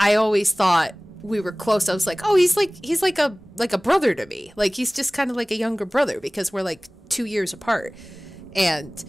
I always thought we were close. I was like, "Oh, he's like he's like a like a brother to me. Like he's just kind of like a younger brother because we're like 2 years apart." and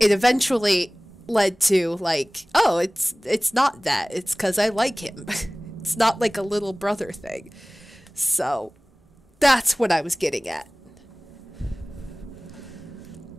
it eventually led to like oh it's it's not that. It's because i like him. It's not like a little brother thing. So that's what i was getting at.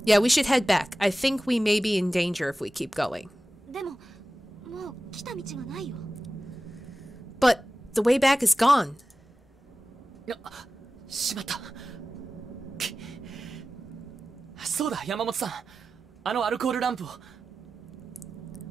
Yeah we should head back. I think we may be in danger if we keep going. But the way back is gone. いやしまったくそうだ山本さんあのアルコールランプを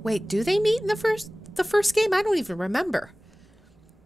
Wait, do they meet in the first the first game? I don't even remember.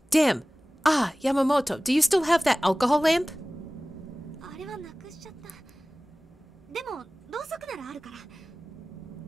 Damn. Ah, Yamamoto, do you still have that alcohol lamp? あれはなくしちゃったでもろうそくならあるから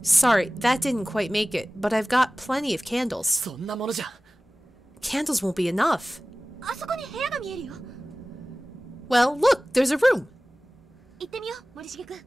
Sorry, that didn't quite make it, but I've got plenty of candles. そんなものじゃ Candles won't be enough. あそこに部屋が見えるよ Well, look, there's a room. 行ってみよう森重君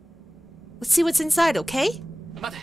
Let's see what's inside, okay? 待て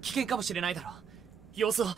危険かもしれないだろ様子をあ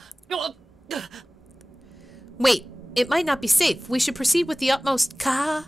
Wait, it might not be safe. We should proceed with the utmost ca.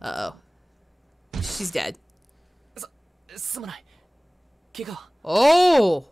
Uh oh. She's dead. すまない怪我は Oh.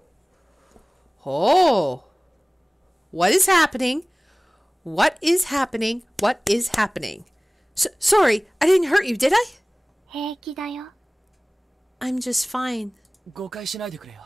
Oh. What is happening? What is happening? What is happening? S- sorry, I didn't hurt you, did I? 平気だよ I'm just fine. 誤解しないでくれよ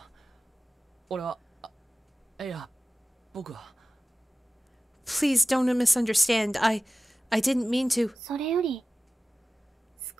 俺はあいや僕は Please don't misunderstand. I I didn't mean to. それより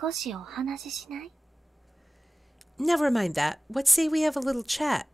少しお話ししない Never mind that. Let's say we have a little chat.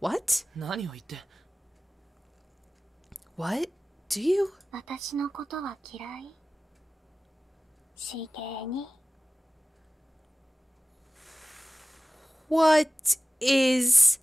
What? 何を言って What? Do you? 私のことは嫌いしげに What is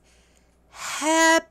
happening?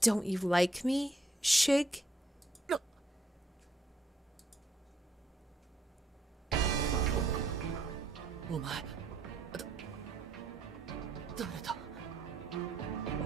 Don't you like me, Shig? No. Oh!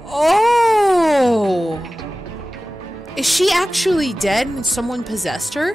oh! Is she actually dead when someone possessed her?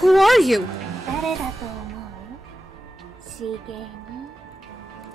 Who are you?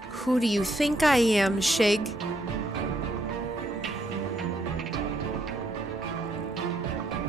Who do you think I am, Shig?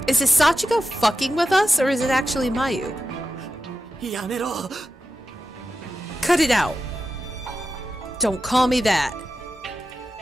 Is this Sachiko fucking with us, or is it actually Mayu? Yamero. Cut it out! Don't call me that!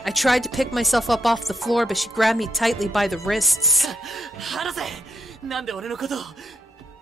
I tried to pick myself up off the floor, but she grabbed me tightly by the wrists.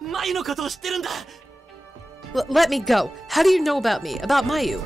Mayu no koto let me go. How do you know about me? About Mayu?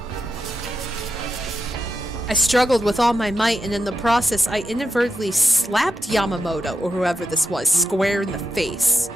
I struggled with all my might, and in the process, I inadvertently slapped Yamamoto, or whoever this was, square in the face.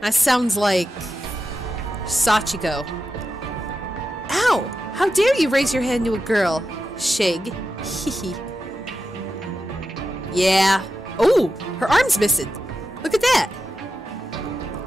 That sounds like... Sachiko. Ow! How dare you raise your hand to a girl? Shig. Hehe. yeah. Oh, her arm's missing. Look at that.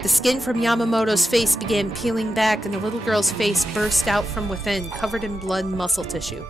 The skin from Yamamoto's face began peeling back, and the little girl's face burst out from within, covered in blood and muscle tissue.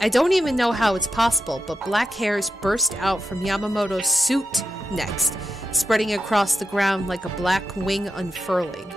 I don't even know how it's possible, but black hairs burst out from Yamamoto's suit next, spreading across the ground like a black wing unfurling.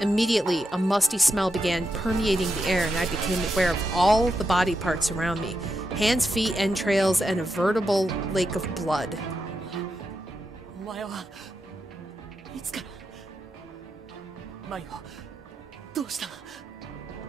Immediately, a musty smell began permeating the air, and I became aware of all the body parts around me hands, feet, entrails, and a veritable lake of blood.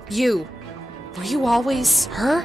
You! Were you always her?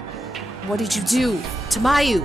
What did you do to Mayu?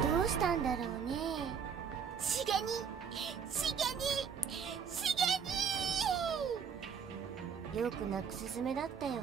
げによく泣くすずめだったよ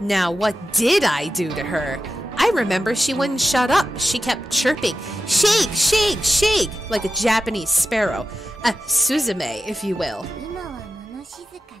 Now, what did I do to her? I remember she wouldn't shut up. She kept chirping, shake, shake, shake, like a Japanese sparrow. A Suzume, if you will. 今は物静か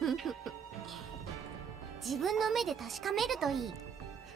な自分の目で確かめるといい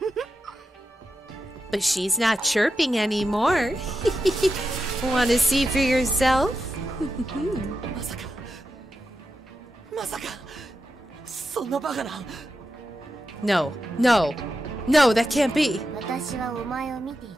But she's not chirping anymore. Want to see for yourself? そんなバカな No, no, no, that can't be. 私はお前を見てい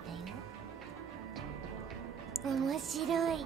たよ面白い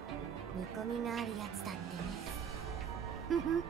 見込みがあるやつだってね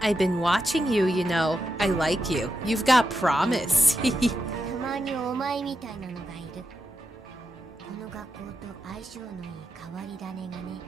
I've been watching you, you know. I like you. You've got promise. たまにお前みたいなのがいるこの学校と相性のいい変わり種がね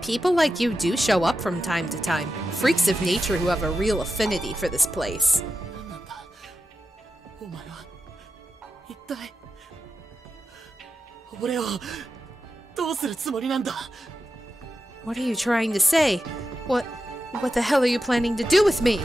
People like you do show up from time to time. Freaks of nature who have a real affinity for this place. What are you trying to say? What... what the hell are you planning to do with me?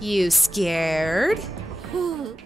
You scared?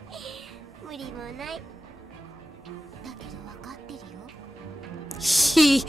He...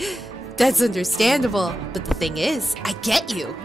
That's understandable. But the thing is, I get you.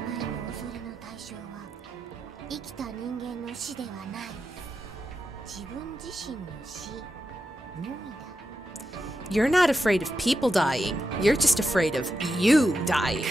You're not afraid of people dying. You're just afraid of you dying.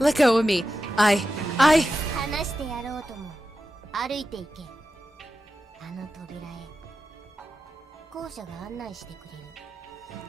Let go of me. I... I... あの扉へ校舎が案内してくれる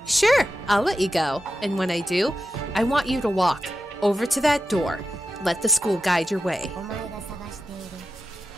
Sure, I'll let you go. And when I do, I want you to walk over to that door. Let the school guide your way. お前が探している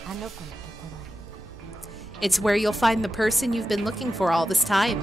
あの子のところへ It's where you'll find the person you've been looking for all this time.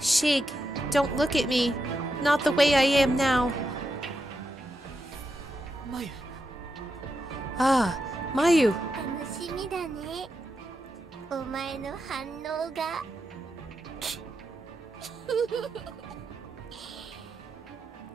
Shig, don't look at me. Not the way I am now. マユ Ah, Mayu. 楽しみだねお前の反応が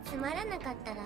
つまらなかったら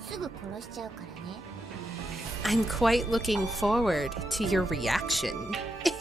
すぐ殺しちゃうからね I'm quite looking forward to your reaction.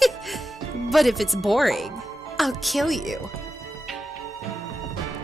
but if it's boring, I'll kill you.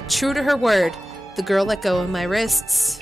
True to her word, the girl let go of my wrists.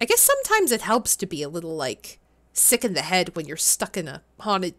I guess sometimes it helps to be a little like sick in the head when you're stuck in a haunted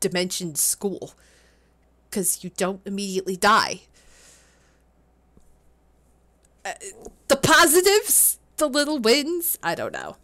dimension school because you don't immediately die. Uh, the positives, the little wins, I don't know.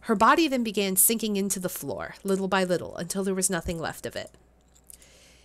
Her body then began sinking into the floor, little by little, until there was nothing left of it.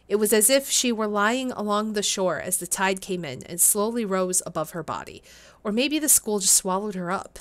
It was as if she were lying along the shore as the tide came in and slowly rose above her body, or maybe the school just swallowed her up.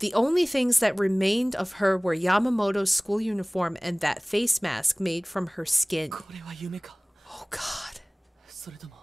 The only things that remained of her were Yamamoto's school uniform and that face mask made from her skin. これは夢か Oh god. それとも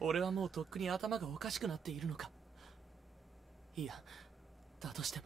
俺はもうとっくに頭がおかしくなっているのかいやだとしても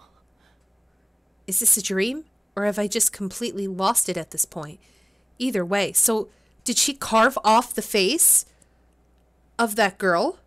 Is this a dream? Or have I just completely lost it at this point? Either way, so did she carve off the face of that girl?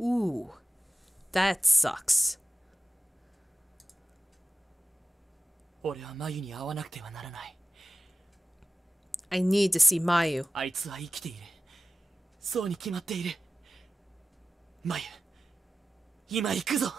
Ooh, that sucks. 俺は眉に会わなくてはならない I need to see Mayu. あいつは生きているそうに決まっている眉今行くぞ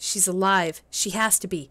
She's alive. She has to be.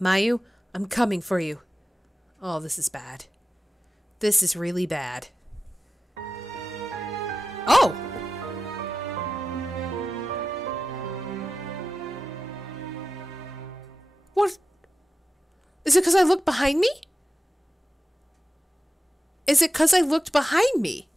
Mayu, I'm coming for you. Oh, this is bad. This is really bad. Oh! What? Is it because I looked behind me? Is it because I looked behind me?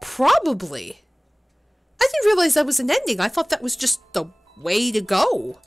Probably. I didn't realize that was an ending. I thought that was just the way to go.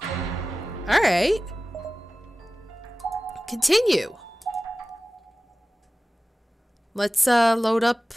Alright. Continue. Let's uh load up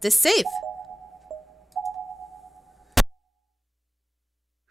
this save.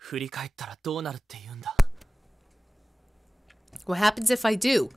振り返ったらどうなるって言うんだ What happens if I do?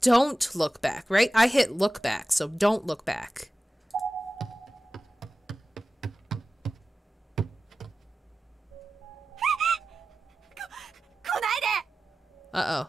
Don't look back, right? I hit look back, so don't look back. 来ないで Uh oh.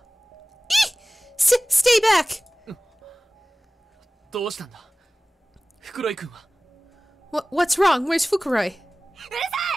S- stay back! どうしたんだ袋井君は What- what's wrong? Where's Fukuroi? うるさ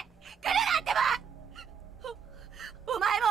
い来るなってばおお前も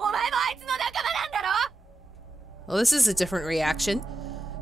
お前もあいつの仲間なんだろ Well, this is a different reaction.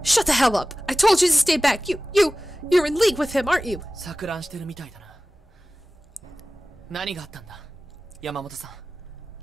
Shut the hell up! I told you to stay back! You, you, you're in league with him, aren't you? 錯乱してるみたいだな何があったんだ山本さん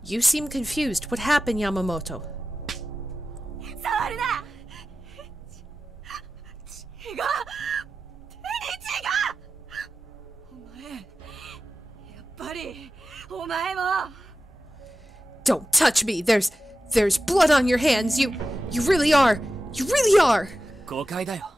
You seem confused. What happened, Yamamoto? 触るな っぱりお前も Don't touch me! There's, there's blood on your hands! You, you really are! You really are! 誤解だよ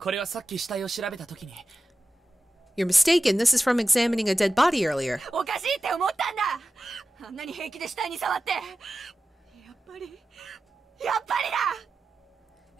これはさっき死体を調べた時に You're mistaken. This is from examining a dead body earlier. おかしいって思ったんだあんなに平気で死体に触ってやっぱりやっぱりだ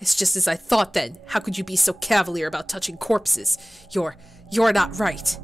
It's just as I thought then. How could you be so cavalier about touching corpses? You're, you're not right.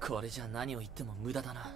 これじゃ何を言っても無駄だな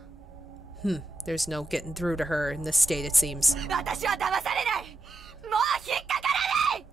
There's no getting through to her in this state, it seems. 私は騙されないもう引っかからない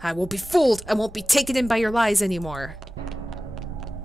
I won't be fooled. I won't be taken in by your lies anymore.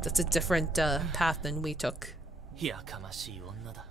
That's a different uh, path than we took. やかましい女だ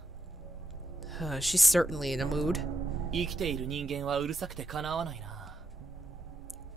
Uh, she's certainly in a mood. 生きている人間はうるさくてかなわないな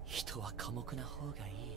人は寡黙な方がいい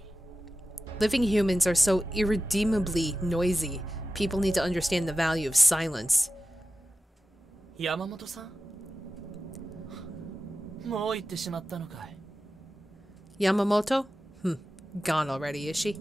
Living humans are so irredeemably noisy. People need to understand the value of silence. 山本さんもう行ってしまったのかい Yamamoto? Hmm. Gone already, is she?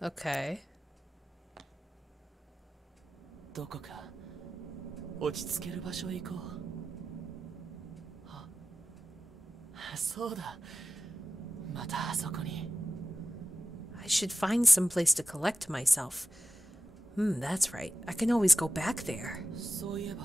Okay. どこか落ち着ける場所へ行こう そうだまたあそこに I should find some place to collect myself. Hmm, that's right. I can always go back there. そういえば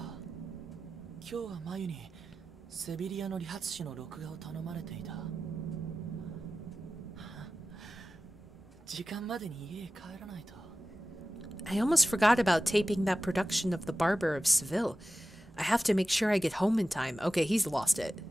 今日はマユにセビリアの理髪師の録画を頼まれていた時間までに家へ帰らないと I almost forgot about taping that production of The Barber of Seville. I have to make sure I get home in time. Okay, he's lost it.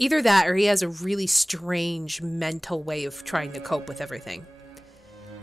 Either that or he has a really strange mental way of trying to cope with everything.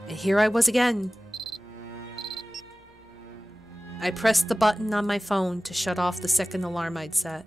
And here I was again. I pressed the button on my phone to shut off the second alarm I'd set.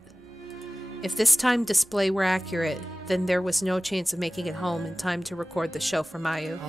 If this time display were accurate, then there was no chance of making it home in time to record the show for Mayu.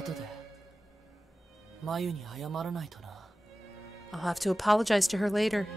I'll have to apologize to her later.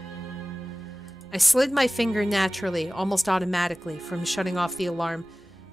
I slid my finger naturally, almost automatically, from shutting off the alarm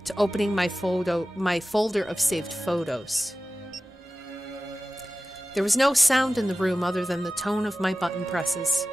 to opening my photo my folder of saved photos. There was no sound in the room other than the tone of my button presses,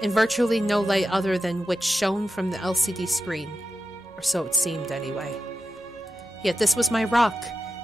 and virtually no light other than which shone from the LCD screen, or so it seemed anyway. Yet this was my rock.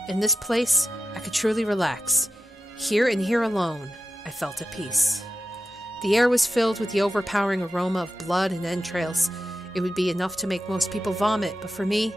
In this place, I could truly relax. Here and here alone, I felt at peace. The air was filled with the overpowering aroma of blood and entrails. It would be enough to make most people vomit, but for me,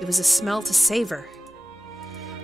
it was a smell to savor.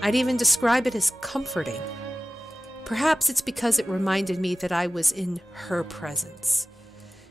I'd even describe it as comforting. Perhaps it's because it reminded me that I was in her presence.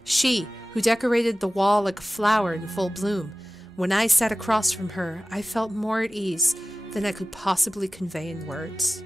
She, who decorated the wall like a flower in full bloom, when I sat across from her, I felt more at ease than I could possibly convey in words.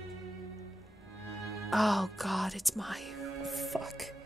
Oh god, it's my. Fuck.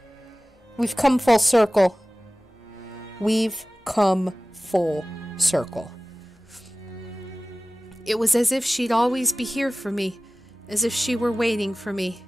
We've come full circle. We've come full circle. It was as if she'd always be here for me, as if she were waiting for me.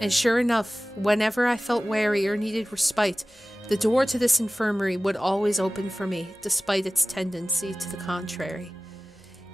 And sure enough, whenever I felt weary or needed respite, the door to this infirmary would always open for me, despite its tendency to the contrary.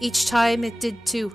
Each time it did too,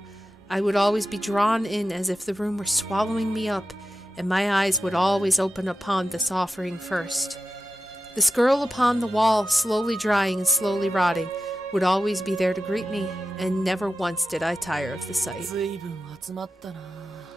I would always be drawn in as if the room were swallowing me up, and my eyes would always open upon this offering first. The girl upon the wall, slowly drying and slowly rotting, would always be there to greet me, and never once did I tire of the sight.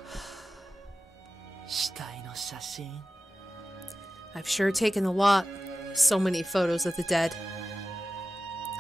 I've sure taken a lot, so many photos of the dead.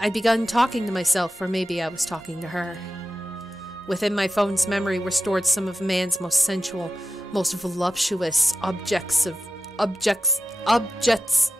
I'd begun talking to myself, or maybe I was talking to her. Within my phone's memory were stored some of man's most sensual, most voluptuous objects of objects objects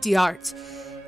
d'art,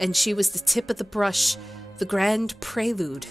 and she was the tip of the brush, the grand prelude,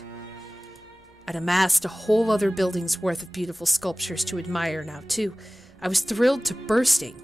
I'd amassed a whole other building's worth of beautiful sculptures to admire now too. I was thrilled to bursting.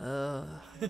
Uh,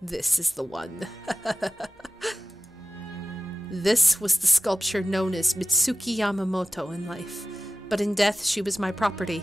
this is the one. this was the sculpture known as Mitsuki Yamamoto in life, but in death she was my property.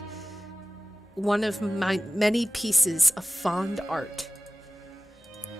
One of my many pieces of fond art.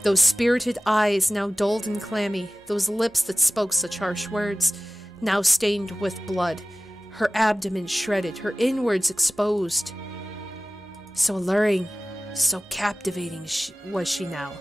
Those spirited eyes, now dulled and clammy, those lips that spoke such harsh words, now stained with blood, her abdomen shredded, her inwards exposed. So alluring, so captivating sh- was she now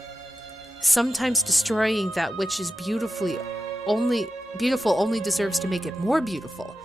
sometimes destroying that which is beautifully only beautiful only deserves to make it more beautiful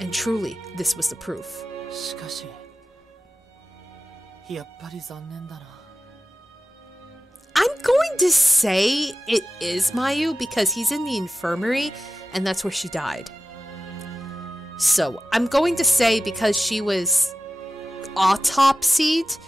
and truly this was the proof しかしやっぱり残念だな i'm going to say it is mayu because he's in the infirmary and that's where she died so i'm going to say because she was autopsied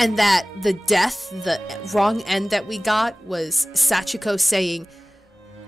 and that the death, the wrong end that we got was Sachiko saying,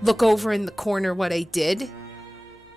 Look over in the corner what I did.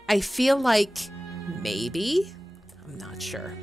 I feel like maybe, I'm not sure,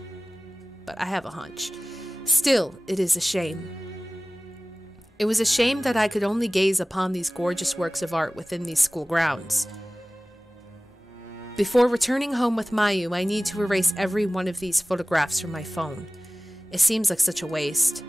but I have a hunch. Still, it is a shame. It was a shame that I could only gaze upon these gorgeous works of art within these school grounds. Before returning home with Mayu, I need to erase every one of these photographs from my phone. It seems like such a waste.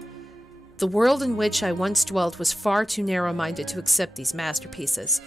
The world in which I once dwelt was far too narrow minded to accept these masterpieces.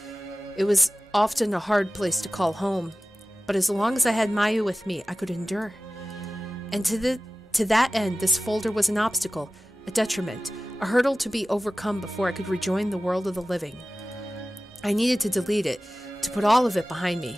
It was often a hard place to call home, but as long as I had Mayu with me, I could endure. And to, the, to that end, this folder was an obstacle, a detriment, a hurdle to be overcome before I could rejoin the world of the living. I needed to delete it, to put all of it behind me.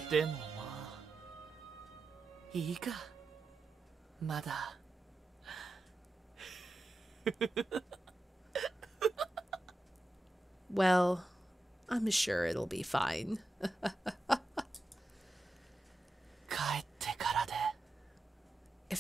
Well, I'm sure it'll be fine.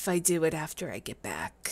if I do it after I get back.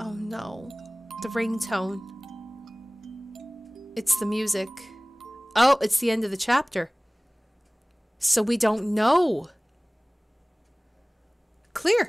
Oh no. The ringtone. It's the music. Oh, it's the end of the chapter. So we don't know. Clear.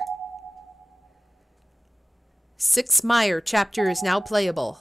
Six Mire chapter is now playable.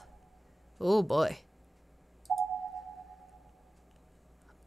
Oh boy.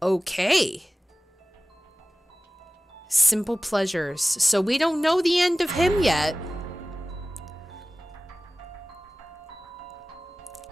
Okay. Simple pleasures. So we don't know the end of him yet.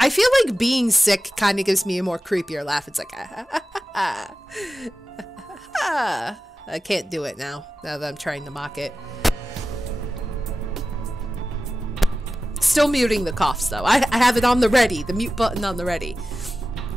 I feel like being sick kind of gives me a more creepier laugh. It's like, ah, I can't do it now, now that I'm trying to mock it. Still muting the coughs though. I, I have it on the ready, the mute button on the ready.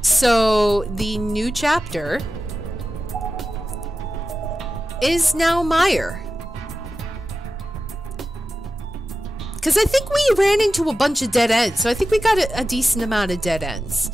So the new chapter is now Mire. Because I think we ran into a bunch of dead ends, so I think we got a, a decent amount of dead ends.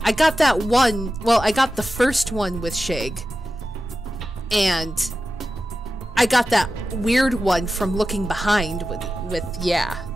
I got that one, well, I got the first one with Shig. And I got that weird one from looking behind with, with yeah.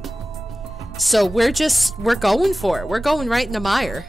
So we're just, we're going for it. We're going right in the mire.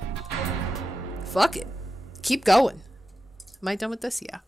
Fuck it. Keep going. Am I done with this? Yeah.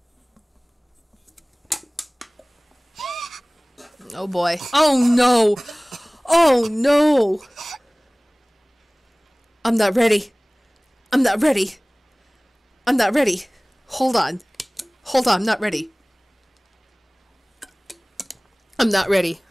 Oh boy. Oh no. Oh no. I'm not ready. I'm not ready. I'm not ready. Hold on. Hold on, I'm not ready. I'm not ready.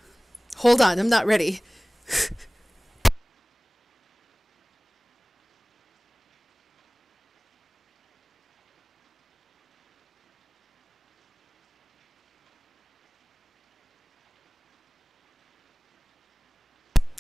Hold on, I'm not ready.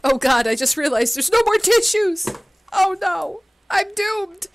Oh god, I just realized there's no more tissues! Oh no! I'm doomed!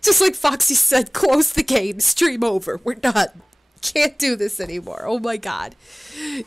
just like Foxy said, close the game, stream over, we're done. Can't do this anymore. Oh my god.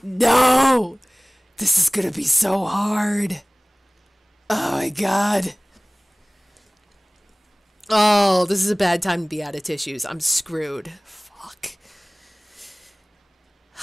No! This is gonna be so hard. Oh my god. Oh, this is a bad time to be out of tissues. I'm screwed. Fuck.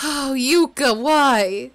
Oh, Yuka, why?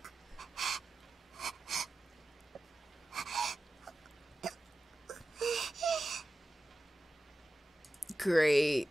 Great.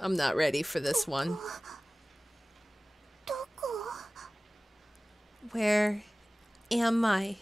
I'm not ready for this one. Where am I?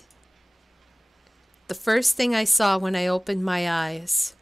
The first thing I saw when I opened my eyes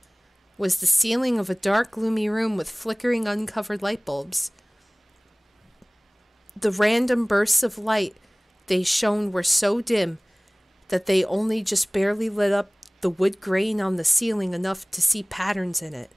was the ceiling of a dark, gloomy room with flickering, uncovered light bulbs. The random bursts of light they shone were so dim that they only just barely lit up the wood grain on the ceiling enough to see patterns in it.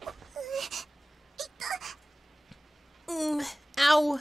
Mm, ow.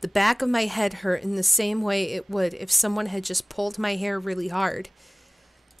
The back of my head hurt in the same way it would if someone had just pulled my hair really hard.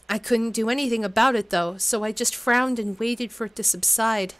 I couldn't do anything about it though, so I just frowned and waited for it to subside.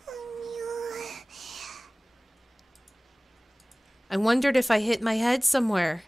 I wondered if I hit my head somewhere.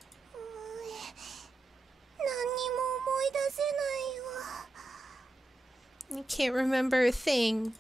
I can't remember a thing.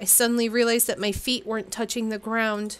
I suddenly realized that my feet weren't touching the ground,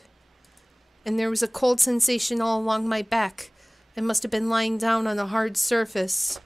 and there was a cold sensation all along my back. I must have been lying down on a hard surface.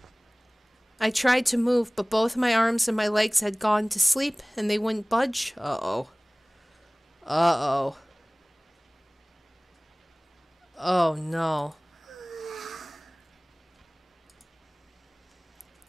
I tried to move, but both my arms and my legs had gone to sleep, and they wouldn't budge. Uh-oh. Uh-oh. Oh, no.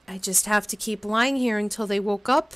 I just have to keep lying here until they woke up.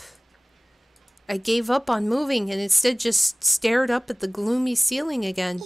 I gave up on moving and instead just stared up at the gloomy ceiling again.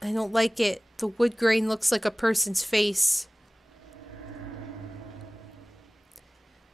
I don't like it. The wood grain looks like a person's face.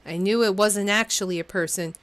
I knew it wasn't actually a person,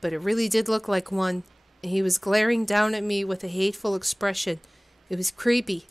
but it really did look like one. And he was glaring down at me with a hateful expression. It was creepy.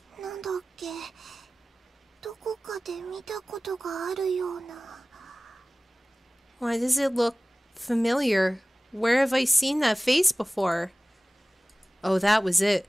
Why does it look familiar? Where have I seen that face before? Oh, that was it.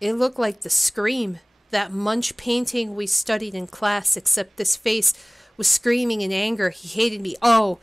It looked like the Scream, that Munch painting we studied in class, except this face was screaming in anger. He hated me. Oh,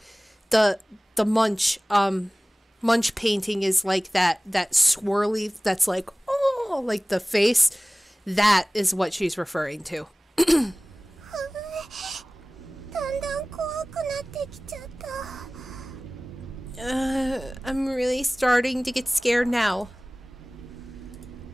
the the Munch um Munch painting is like that that swirly that's like oh like the face. That is what she's referring to. Uh, I'm really starting to get scared now.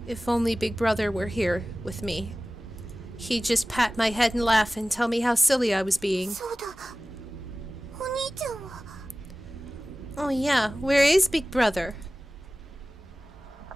If only Big Brother were here with me. He'd just pat my head and laugh and tell me how silly I was being. Oh yeah, where is Big Brother?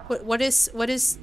What what is what is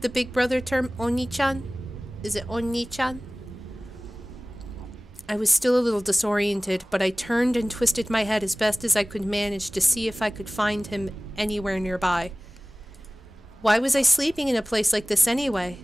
the Big Brother term? Oni-chan? Is it Oni-chan? I was still a little disoriented, but I turned and twisted my head as best as I could manage to see if I could find him anywhere nearby. Why was I sleeping in a place like this anyway?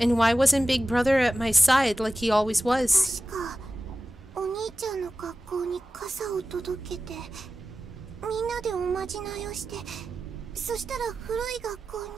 And why wasn't Big Brother at my side like he always was? 確かお兄ちゃんの学校に傘を届けてみんなでおまじないをしてそしたら古い学校に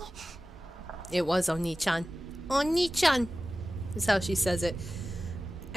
It was Oni-chan. Oni-chan is how she says it.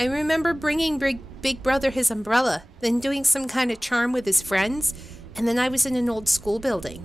I remember bringing Big, Big Brother his umbrella, then doing some kind of charm with his friends, and then I was in an old school building.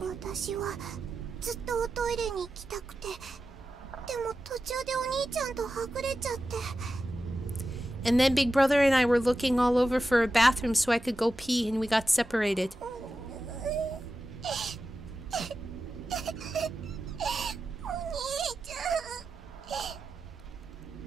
And then Big Brother and I were looking all over for a bathroom so I could go pee, and we got separated.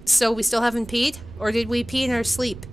So we still haven't peed? Or did we pee in our sleep?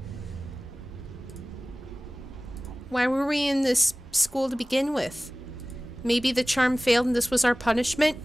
Why were we in this school to begin with? Maybe the charm failed and this was our punishment?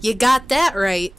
You got that right.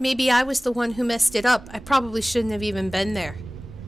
Maybe I was the one who messed it up. I probably shouldn't have even been there.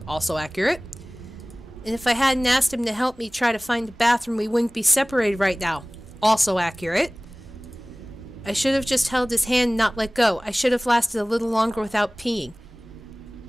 Also accurate. And if I hadn't asked him to help me try to find a bathroom, we wouldn't be separated right now. Also accurate. I should have just held his hand and not let go. I should have lasted a little longer without peeing.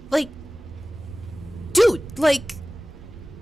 Like, dude, like,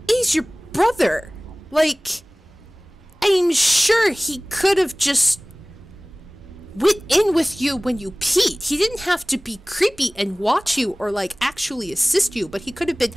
he's your brother. Like, I'm sure he could have just went in with you when you peed. He didn't have to be creepy and watch you or, like, actually assist you, but he could have been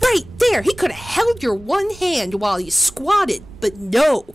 right there. He could have held your one hand while you squatted. But no,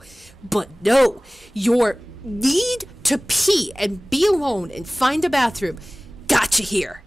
but no, your need to pee and be alone and find a bathroom Gotcha here.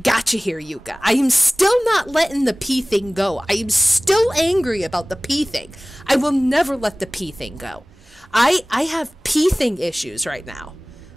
Gotcha here, Yuka. I am still not letting the pee thing go. I am still angry about the pee thing. I will never let the pee thing go. I I have pee thing issues right now.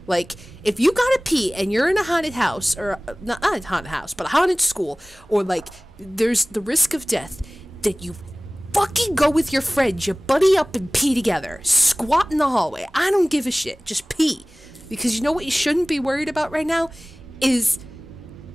Like, if you gotta pee and you're in a haunted house, or not, not a haunted house, but a haunted school, or like there's the risk of death, that you fucking go with your friends, you buddy up and pee together, squat in the hallway. I don't give a shit. Just pee. Because you know what you shouldn't be worried about right now? Is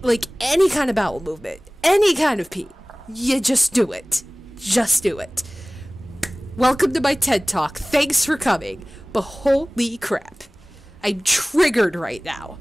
like any kind of bowel movement, any kind of pee. You just do it. Just do it. Welcome to my TED Talk. Thanks for coming. But holy crap. I'm triggered right now.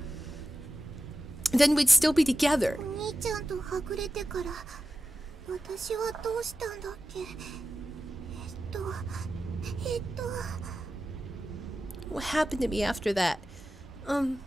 Then we'd still be together. 私はどうしたんだっけえっとえっと What happened to me after that? Um,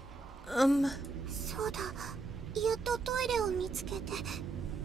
um, そうだやっとトイレを見つけて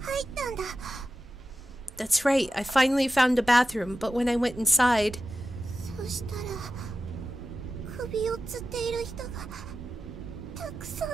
入ったんだ that's right. I finally found a bathroom, but when I went inside, そしたら首をつっている人がたくさん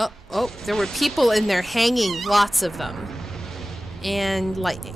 Oh, oh, there were people in there hanging, lots of them. And lightning.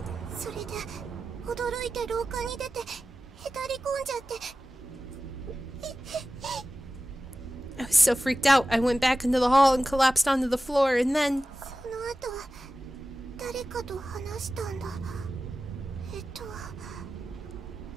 I was so freaked out, I went back into the hall and collapsed onto the floor, and then...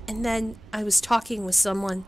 And then I was talking with someone.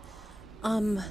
Um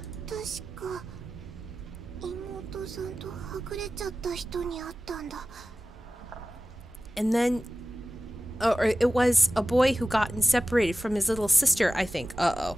and then oh, or it was a boy who got separated from his little sister i think uh-oh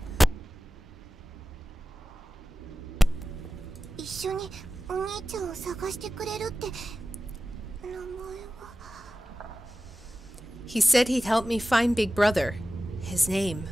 He said he'd help me find Big Brother. His name.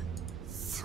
So.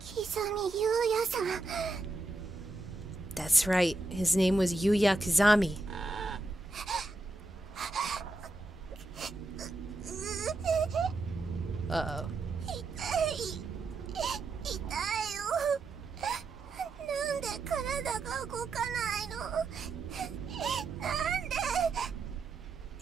Kizami Yuya-san. That's right. His name was Yuya Kizami. Oh.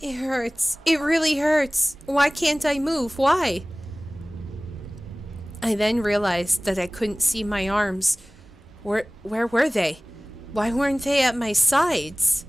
It hurts. It really hurts. Why can't I move? Why? I then realized that I couldn't see my arms. Where where were they? Why weren't they at my sides?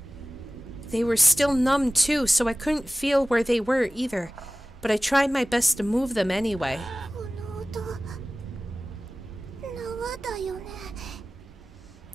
They were still numb too, so I couldn't feel where they were either. But I tried my best to move them anyway.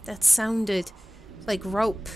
That sounded like rope.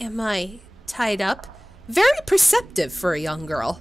Am I tied up? Very perceptive for a young girl.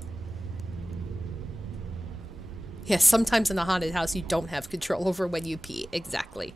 Yes, sometimes in a haunted house you don't have control over when you pee. Exactly.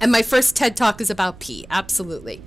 And my first TED talk is about pee. Absolutely.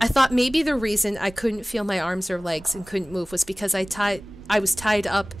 I thought maybe the reason I couldn't feel my arms or legs and couldn't move was because I tied I was tied up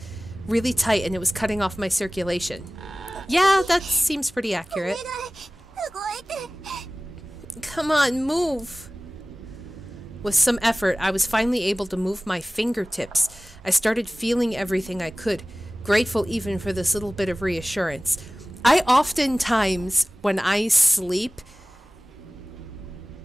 really tight and it was cutting off my circulation. Yeah, that seems pretty accurate. Come on, move. With some effort, I was finally able to move my fingertips. I started feeling everything I could grateful even for this little bit of reassurance. I oftentimes, when I sleep,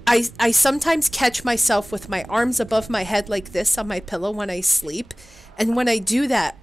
I, I sometimes catch myself with my arms above my head like this on my pillow when I sleep. And when I do that,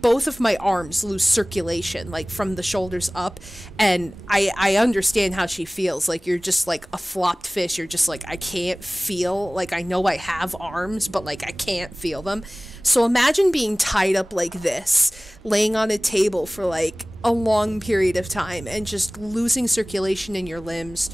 both of my arms lose circulation, like from the shoulders up. And I, I understand how she feels. Like you're just like a flopped fish. You're just like, I can't feel. Like I know I have arms, but like I can't feel them. So imagine being tied up like this, laying on a table for like a long period of time and just losing circulation in your limbs,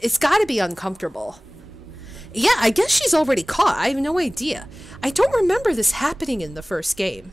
it's got to be uncomfortable. Yeah, I guess she's already caught. I have no idea. I don't remember this happening in the first game.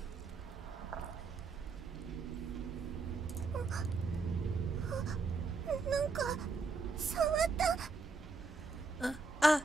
Uh, uh,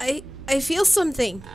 I, I feel something.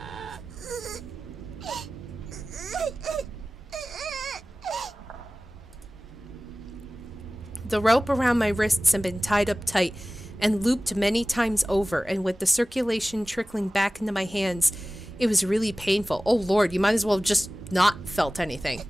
The rope around my wrists had been tied up tight and looped many times over, and with the circulation trickling back into my hands, it was really painful. Oh lord, you might as well have just not felt anything.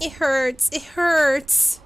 It hurts, it hurts.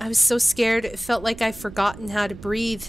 I was so scared, it felt like I'd forgotten how to breathe.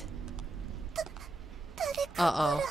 Uh-oh.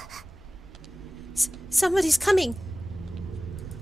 Somebody's coming!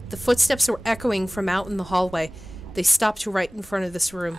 The footsteps were echoing from out in the hallway. They stopped right in front of this room.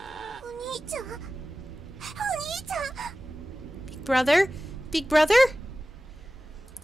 Big brother? Big brother?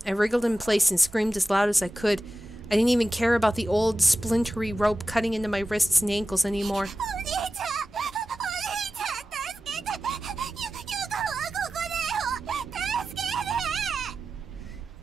I wriggled in place and screamed as loud as I could. I didn't even care about the old splintery rope cutting into my wrists and ankles anymore.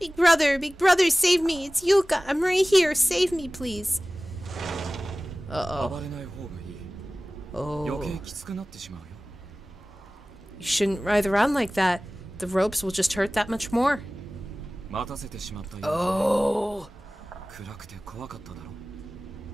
Big brother, big brother, save me. It's Yuka. I'm right here. Save me, please. Uh-oh. Oh. You shouldn't ride around like that. The ropes will just hurt that much more. Oh.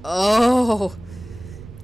Oh.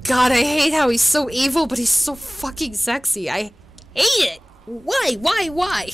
God, I hate how he's so evil, but he's so fucking sexy. I hate it. Why? Why? Why?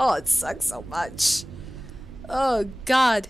Oh, it sucks so much. Oh, God.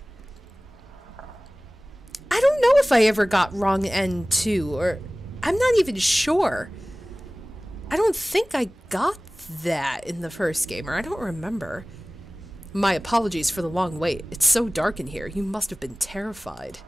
I don't know if I ever got wrong end too, or I'm not even sure. I don't think I got that in the first game, or I don't remember. My apologies for the long wait. It's so dark in here. You must have been terrified.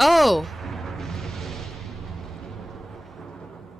Oh.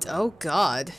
Oh, God.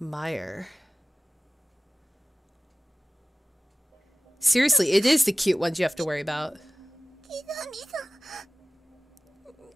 Meyer. Seriously, it is the cute ones you have to worry about.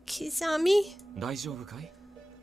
Kizami?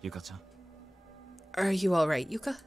Yuka-chan. Are you alright, Yuka?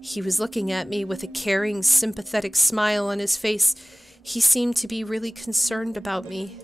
He was looking at me with a caring, sympathetic smile on his face. He seemed to be really concerned about me.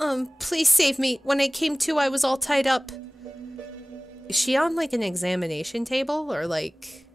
Um, please save me. When I came to, I was all tied up. Is she on like an examination table or like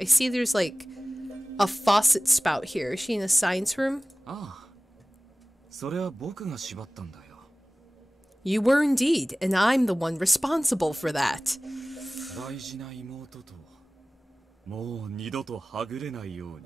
I see there's like a faucet spout here. Is she in a science room? ああそれは僕が縛ったんだよ You were indeed, and I'm the one responsible for that. 大事な妹ともう二度とはぐれないようにね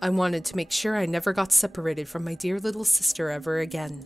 I wanted to make sure I never got separated from my dear little sister ever again.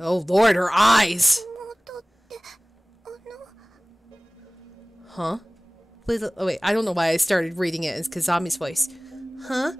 Oh lord, her eyes! Huh? Little- oh wait, I don't know why I started reading it It's Kizami's voice. Huh?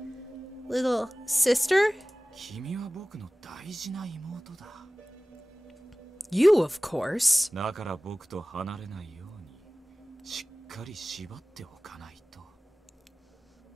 Little sister? You, of course.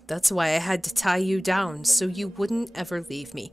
That's why I had to tie you down so you wouldn't ever leave me.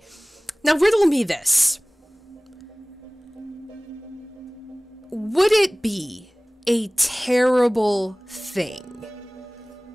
Now riddle me this. Would it be a terrible thing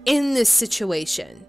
in this situation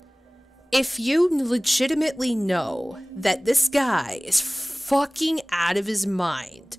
if you legitimately know that this guy is fucking out of his mind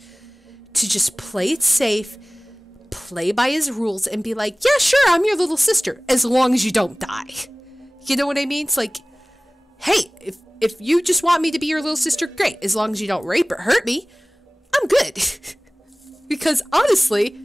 to just play it safe, play by his rules, and be like, yeah, sure, I'm your little sister, as long as you don't die? You know what I mean? It's like, hey, if if you just want me to be your little sister, great. As long as you don't rape or hurt me, I'm good. because honestly,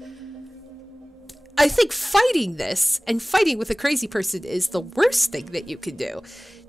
I think fighting this and fighting with a crazy person is the worst thing that you can do.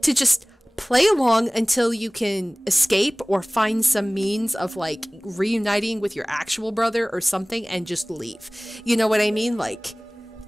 To just play along until you can escape or find some means of like reuniting with your actual brother or something and just leave. You know what I mean? Like,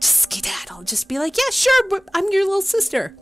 just skedaddle. Just be like, yeah, sure, I'm your little sister.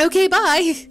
Okay, bye.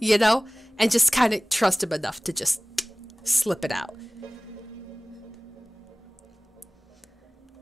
You know? And just kind of trust him enough to just slip it out.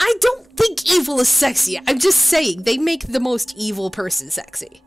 I don't think evil is sexy. I'm just saying, they make the most evil person sexy.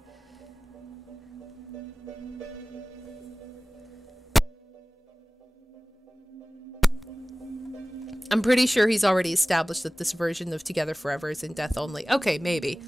I'm pretty sure he's already established that this version of Together Forever is in death only. Okay, maybe.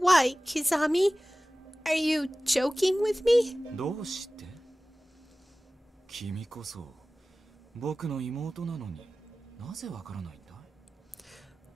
Why, Kizami? Are you joking with me? どうして君こそ僕の妹なのになぜわからないんだ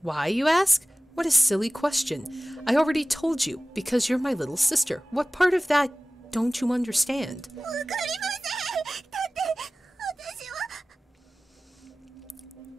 Why, you ask? What a silly question. I already told you, because you're my little sister. What part of that don't you understand? わかりませんだって私は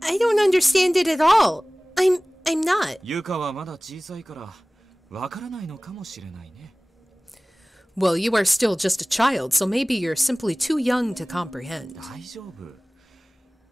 I don't understand it at all. I'm I'm not. ユカはまだ小さいから わからないのかもしれないね Well, you are still just a child, so maybe you're simply too young to comprehend. 大丈夫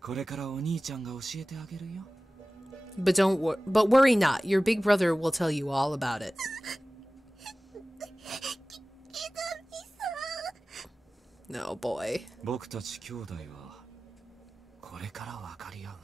これからお兄ちゃんが教えてあげるよ But don't wor- but worry not. Your big brother will tell you all about it. キザミさん No boy. 僕たち兄弟はこれから分かり合うんだ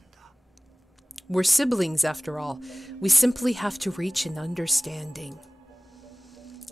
we're siblings, after all. We simply have to reach an understanding.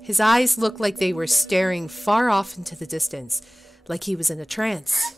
His eyes looked like they were staring far off into the distance, like he was in a trance.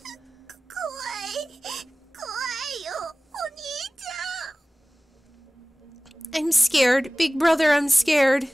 I'm scared. Big brother, I'm scared.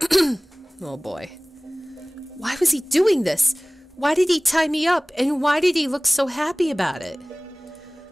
oh boy. Why was he doing this? Why did he tie me up? And why did he look so happy about it?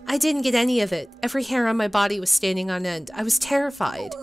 I didn't get any of it. Every hair on my body was standing on end. I was terrified.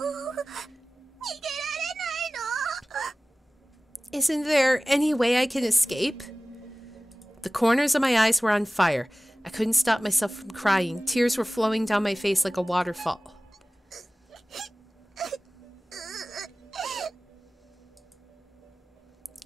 Isn't there any way I can escape? The corners of my eyes were on fire. I couldn't stop myself from crying. Tears were flowing down my face like a waterfall.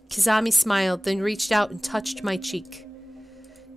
Kizami smiled, then reached out and touched my cheek.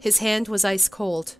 His hand was ice cold.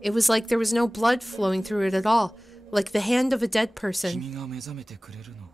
It was like there was no blood flowing through it at all, like the hand of a dead person. 君が目覚めてくれるのを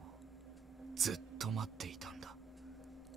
ずっと待っていたんだ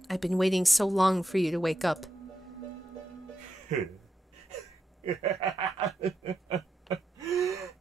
I've been waiting so long for you to wake up.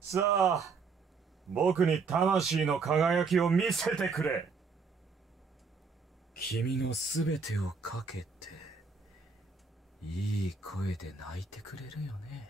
さあ僕に魂の輝きを見せてくれ君のすべてをかけていい声で泣いてくれるよね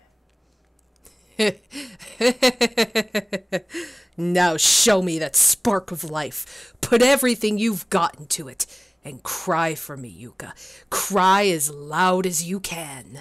Now show me that spark of life. Put everything you've got into it. And cry for me, Yuka. Cry as loud as you can.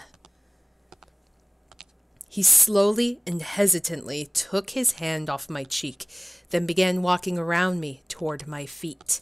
He slowly and hesitantly took his hand off my cheek, then began walking around me toward my feet.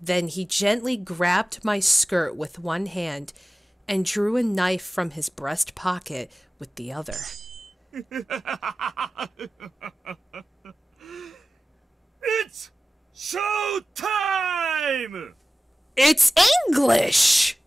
Then he gently grabbed my skirt with one hand and drew a knife from his breast pocket with the other. It's show time! It's English!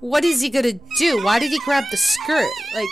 What is he gonna do? Why did he grab the skirt? Like,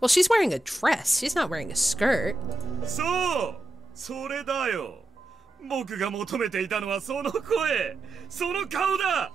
well, she's wearing a dress. She's not wearing a skirt. そうそれだよ僕が求めていたのはその声その顔だ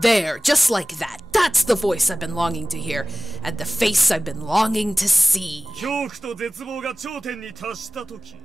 There, just like that. That's the voice I've been longing to hear, and the face I've been longing to see. 恐怖と絶望が頂点に達した時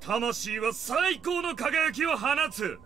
魂は最高の輝きを放つ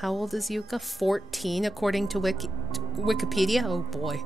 How old is Yuka? 14 according to Wiki- Wikipedia. Oh boy.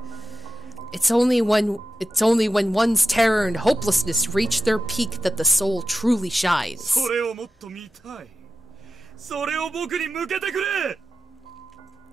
It's only when it's only when one's terror and hopelessness reach their peak that the soul truly shines. それをもっと見たい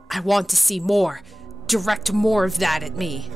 I want to see more. Direct more of that at me.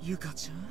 ゆかちゃん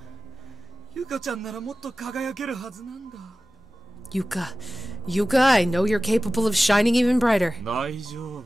ゆかちゃんならもっと輝けるはずなんだ Yuka. Yuka, I know you're capable of shining even brighter. 大丈夫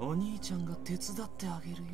お兄ちゃんが手伝ってあげるよ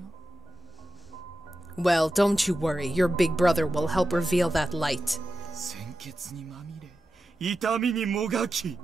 Well, don't you worry. Your big brother will help reveal that light. 鮮血にまみれ 痛みにもがき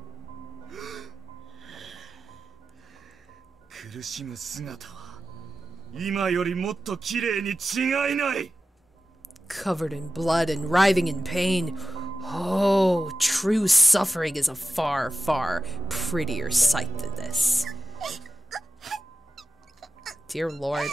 苦しむ姿は今よりもっと綺麗に違いない Covered in blood and writhing in pain. Oh, true suffering is a far, far prettier sight than this. Dear Lord.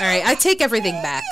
Alright, I take everything back.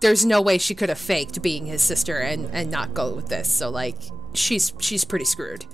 there's no way she could have faked being his sister and and not go with this. So like she's she's pretty screwed.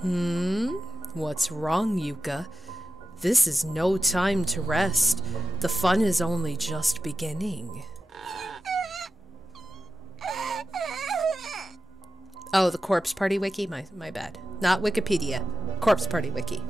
Hmm? What's wrong, Yuka? This is no time to rest. The fun is only just beginning. Oh, the Corpse Party Wiki? My, my bad. Not Wikipedia. Corpse Party Wiki.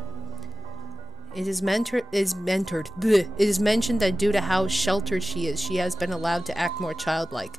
It is mentor is mentored. bleh. It is mentioned that due to how sheltered she is, she has been allowed to act more childlike.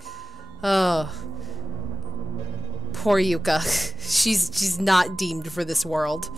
Oh, poor Yuka. she's she's not deemed for this world.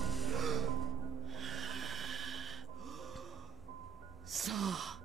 さあ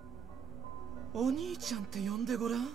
お兄ちゃんって呼んでごらん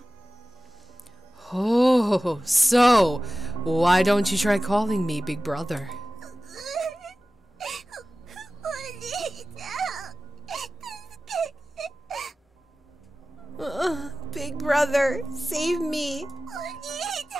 Oh, so why don't you try calling me Big Brother? お兄ちゃん助けて Uh, Big Brother, save me. お兄ちゃ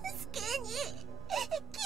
ん助けに来て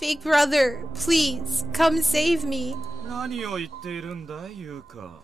Big Brother, please come save me. 何を言っているんだいゆうか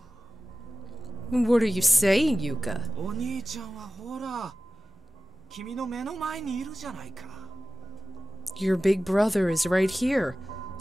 What are you saying, Yuka? お兄ちゃんはほら君の目の前にいるじゃないか Your big brother is right here.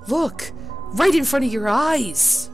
Look, right in front of your eyes.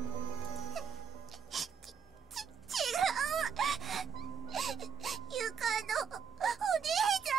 ゆかのお兄ち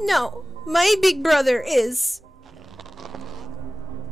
ゃん No, my big brother is.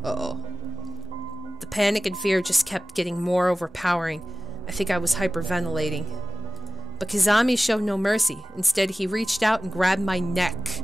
Uh oh. panic and fear just kept getting more overpowering. I think I was hyperventilating. But Kizami showed no mercy. Instead, he reached out and grabbed my neck.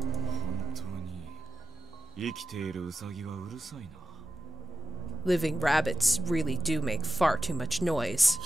Living rabbits really do make far too much noise.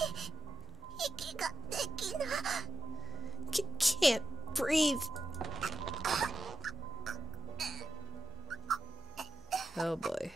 C can't breathe. Oh boy.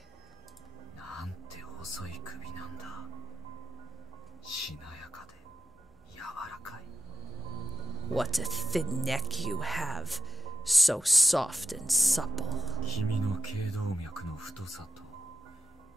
What a thin neck you have. So soft and supple. 君の頸動脈の太さと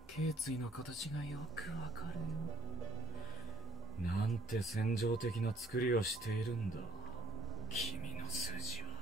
頸椎の形がよくわかるよなんて戦場的な作りをしているんだ君の数字は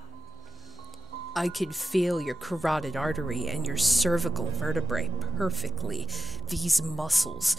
I can feel your carotid artery and your cervical vertebrae perfectly. These muscles,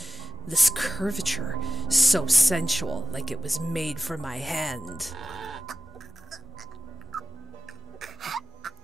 this curvature, so sensual, like it was made for my hand.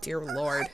Dear lord.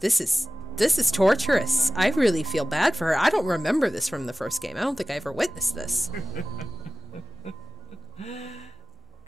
This is this is torturous. I really feel bad for her. I don't remember this from the first game. I don't think I ever witnessed this.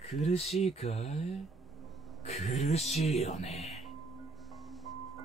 苦しいかい苦しいよね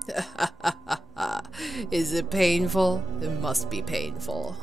Is it painful? It must be painful.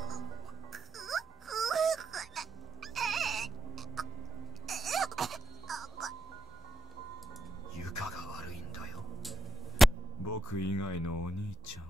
僕以外のお兄ちゃんは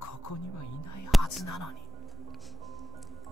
ここにはいないはずなのに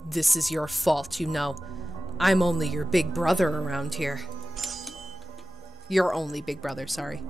This is your fault, you know. I'm only your big brother around here. Your only big brother, sorry.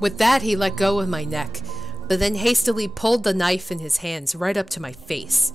With that, he let go of my neck, but then hastily pulled the knife in his hands right up to my face.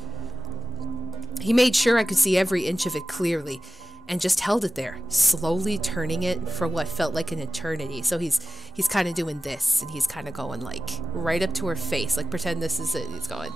He made sure I could see every inch of it clearly and just held it there, slowly turning it for what felt like an eternity. So he's he's kind of doing this and he's kind of going like right up to her face, like pretend this is it. He's going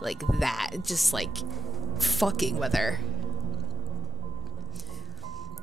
like that, just like fucking with her.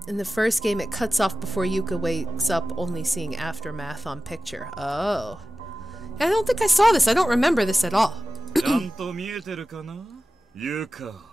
In the first game, it cuts off before Yuka wakes up, only seeing aftermath on picture. Oh. I don't think I saw this. I don't remember this at all. ちゃんと見えてるかなゆうか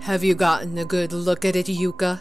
Have you gotten a good look at it, Yuka?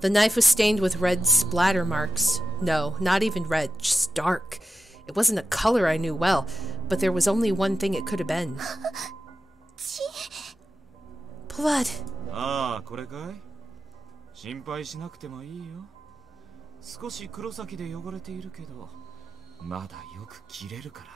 The knife was stained with red splatter marks. No, not even red, just dark. It wasn't a color I knew well, but there was only one thing it could have been. Blood. ああこれかい心配しなくてもいいよ少し黒崎で汚れているけどまだよく切れるから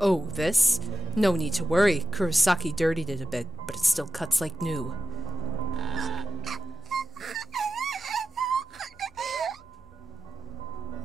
Oh, this? No need to worry. Kurosaki dirtied it a bit, but it still cuts like new.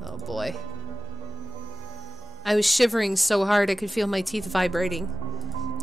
Oh boy. I was shivering so hard I could feel my teeth vibrating.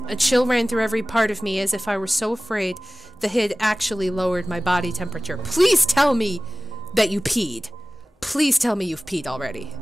A chill ran through every part of me as if I were so afraid the hid actually lowered my body temperature. Please tell me that you peed. Please tell me you've peed already.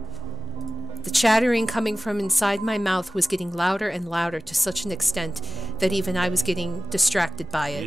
The chattering coming from inside my mouth was getting louder and louder to such an extent that even I was getting distracted by it.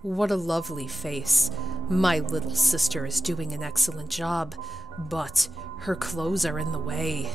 What a lovely face. My little sister is doing an excellent job, but her clothes are in the way.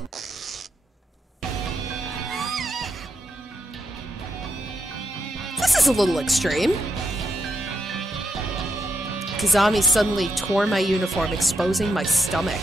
This is a little extreme. Kizami suddenly tore my uniform, exposing my stomach.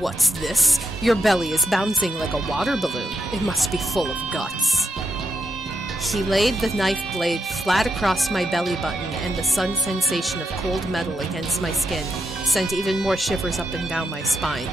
What's this? Your belly is bouncing like a water balloon. It must be full of guts. She laid the knife blade flat across my belly button, and the sudden sensation of cold metal against my skin sent even more shivers up and down my spine.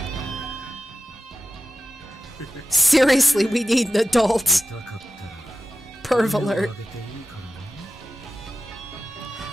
Seriously, we need an adult. Perv alert.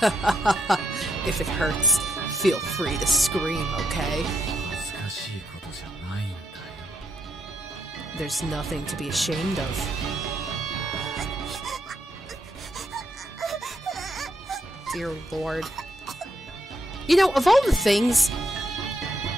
if it hurts, feel free to scream, okay? There's nothing to be ashamed of. Dear Lord. You know, of all the things,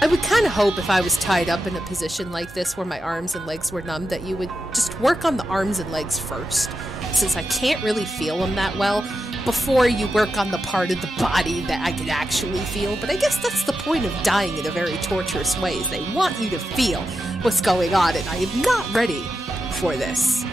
I would kind of hope if I was tied up in a position like this where my arms and legs were numb that you would just work on the arms and legs first. Since I can't really feel them that well, before you work on the part of the body that I could actually feel. But I guess that's the point of dying in a very torturous way, is they want you to feel what's going on, and I am not ready for this.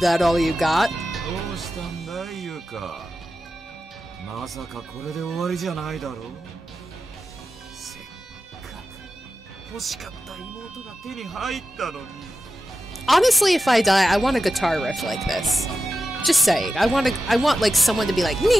That all you got? どうしたんだいゆうかまさかこれで終わりじゃないだろうせっかく欲しかった妹が手に入ったのに Honestly, if I die, I want a guitar riff like this. Just saying. I want to. I want like someone to be like when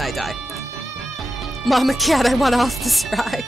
I die. Mama cat, I want off this ride.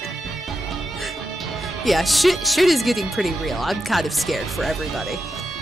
yeah, shit, shit is getting pretty real. I'm kind of scared for everybody.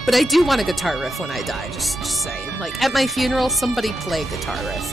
But I do want a guitar riff when I die, just, just saying. Like, at my funeral, somebody play guitar riff.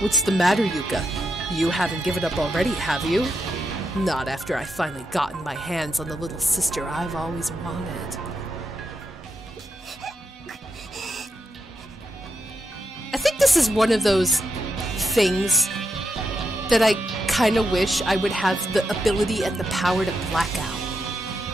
What's the matter, Yuka? You haven't given up already, have you? Not after I finally gotten my hands on the little sister I've always wanted. I think this is one of those things that I kind of wish I would have the ability and the power to black out.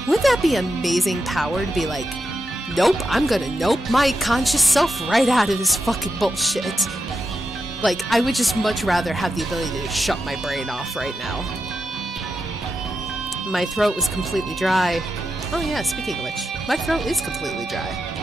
Wouldn't that be amazing power to be like, nope, I'm gonna nope my conscious self right out of this fucking bullshit. Like, I would just much rather have the ability to shut my brain off right now. My throat was completely dry. Oh yeah, speaking of which, my throat is completely dry.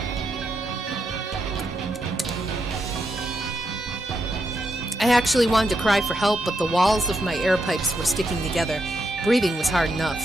I actually wanted to cry for help, but the walls of my air pipes were sticking together. Breathing was hard enough.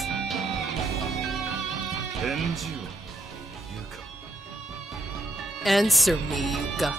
Answer me, Yuka.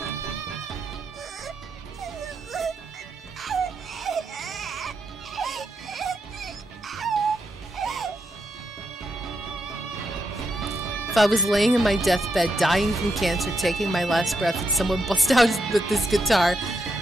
If I was laying in my deathbed, dying from cancer, taking my last breath, and someone bust out with this guitar,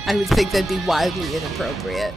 I would think that'd be wildly inappropriate.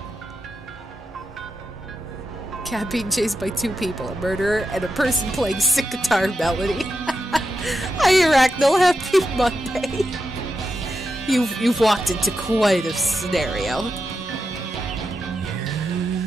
Cat being chased by two people, a murderer and a person playing sick guitar melody. Hi, Arachnal. Happy Monday. You've you've walked into quite a scenario.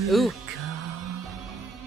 Ooh.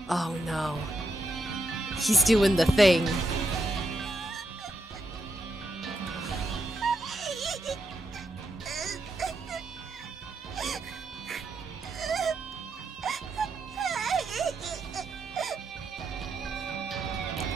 Oh no. He's doing the thing.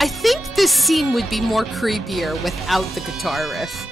I think this scene would be more creepier without the guitar riff.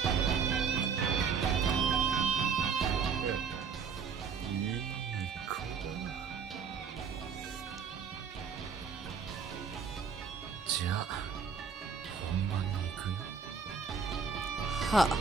Huh.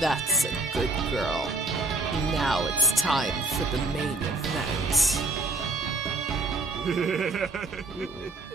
That's a good girl. Now it's time for the main event.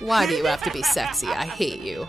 Why do you have to be sexy? I hate you.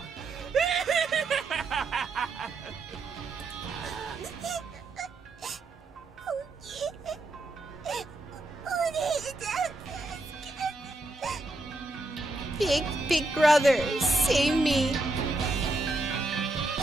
Big, big brother, save me.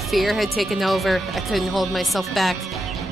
Fear had taken over. I couldn't hold myself back.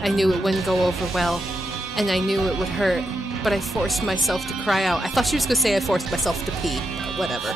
I knew it wouldn't go over well, and I knew it would hurt, but I forced myself to cry out. I thought she was going to say I forced myself to pee, but whatever.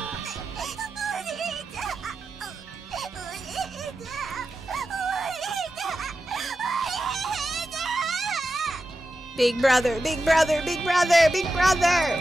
Big brother, big brother, big brother, big brother!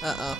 Uh oh.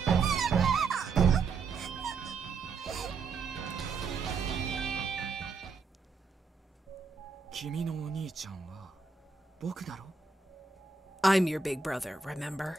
I'm your big brother, remember?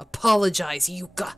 Apologize, Yuka.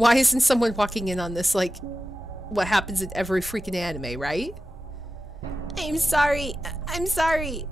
Why isn't someone walking in on this like what happens in every freaking anime, right? I'm sorry. I'm sorry.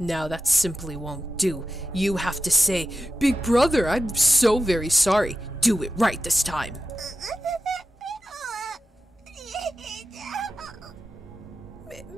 Now that simply won't do. You have to say, Big brother, I'm so very sorry. Do it right this time.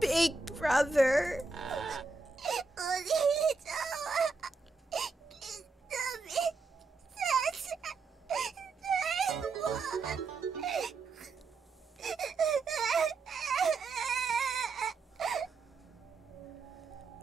big brother.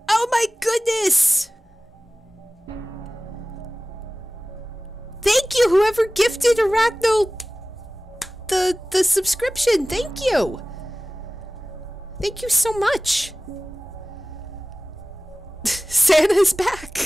Oh my goodness! Thank you, whoever gifted Arachno the the subscription. Thank you. Thank you so much. Santa's back.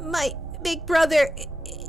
My big brother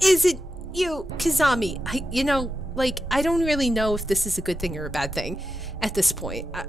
isn't you, Kizami. I, you know, like I don't really know if this is a good thing or a bad thing at this point. I,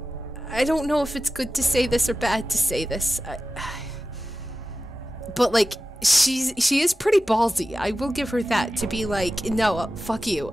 I don't know if it's good to say this or bad to say this. I, but like she's she is pretty ballsy. I will give her that to be like, no, fuck you.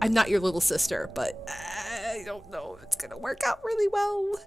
I'm not your little sister, but I don't know if it's gonna work out really well.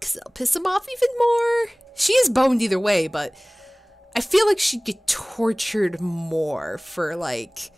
Cause I'll piss him off even more. She is boned either way, but I feel like she'd get tortured more for like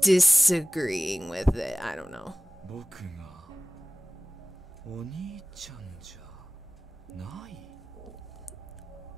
disagreeing with it. I don't know.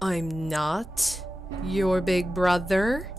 I'm not your big brother.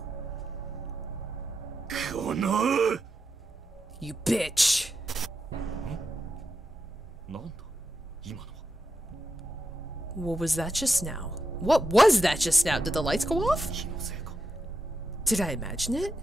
You bitch! What was that just now? What was that just now? Did the lights go off? Did I imagine it?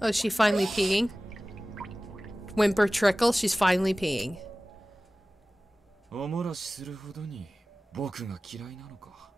Oh, she finally peeing? Whimper trickle, she's finally peeing. おもらしするほどに僕が嫌いなのか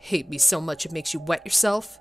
Hate me so much it makes you wet yourself?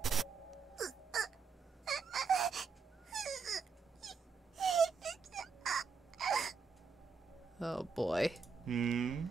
Oh boy. ふん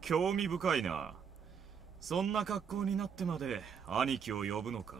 興味深いなそんな格好になってまで兄貴を呼ぶのか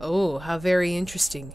Oh, how very interesting.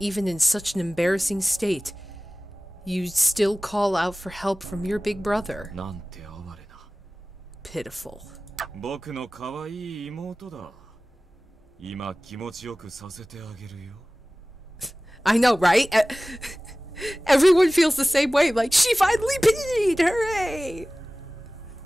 Even in such an embarrassing state, you still call out for help from your big brother. なんて哀れな Pitiful. 僕の可愛い妹だ今気持ちよくさせてあげるよ I know, right? E- Everyone feels the same way. Like, she finally peed! Hooray!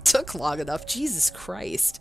Took long enough. Jesus Christ.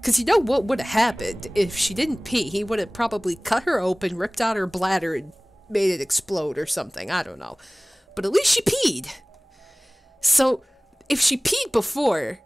Because you know what would have happened if she didn't pee? He would have probably cut her open, ripped out her bladder, and made it explode or something. I don't know. But at least she peed. So, if she peed before,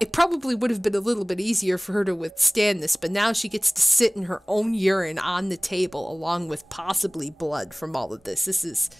it probably would have been a little bit easier for her to withstand this, but now she gets to sit in her own urine on the table along with possibly blood from all of this. This is.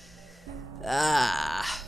Ah.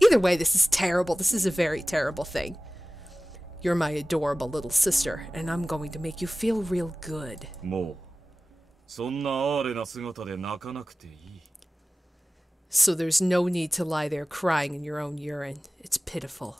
either way, this is terrible. This is a very terrible thing. You're my adorable little sister, and I'm going to make you feel real good. もう そんな哀れな姿で泣かなくていい So there's no need to lie there crying in your own urine. It's pitiful.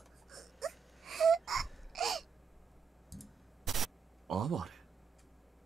哀れ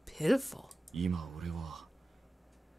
Pitiful? 今俺は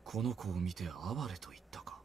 この子を見て哀れと言ったか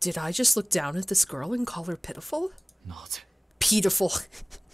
Did I just look down at this girl and call her pitiful? なぜ Pitiful.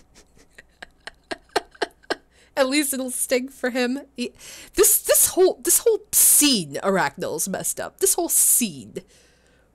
At least it'll sting for him. He, this this whole this whole scene Arachnol's messed up. This whole scene.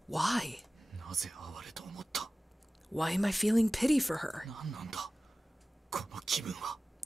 Why? Why am I feeling pity for her?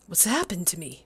What's happened to me?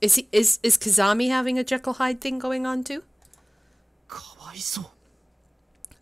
Is he is is Kizami having a Jekyll Hyde thing going on too?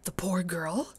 The poor girl.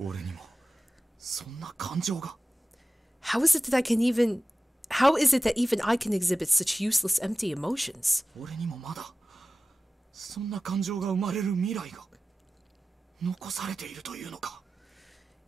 How is it that I can even how is it that even I can exhibit such useless empty emotions? 俺にもまだそんな感情が生まれる未来が残されているというのか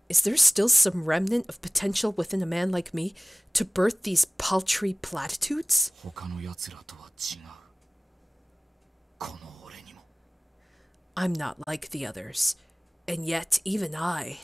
Is there still some remnant of potential within a man like me to birth these paltry platitudes? 他の奴らとは違うこの俺にも I'm not like the others. And yet, even I.